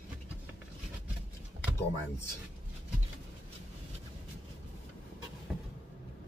komenc.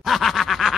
Ha ha ha ha!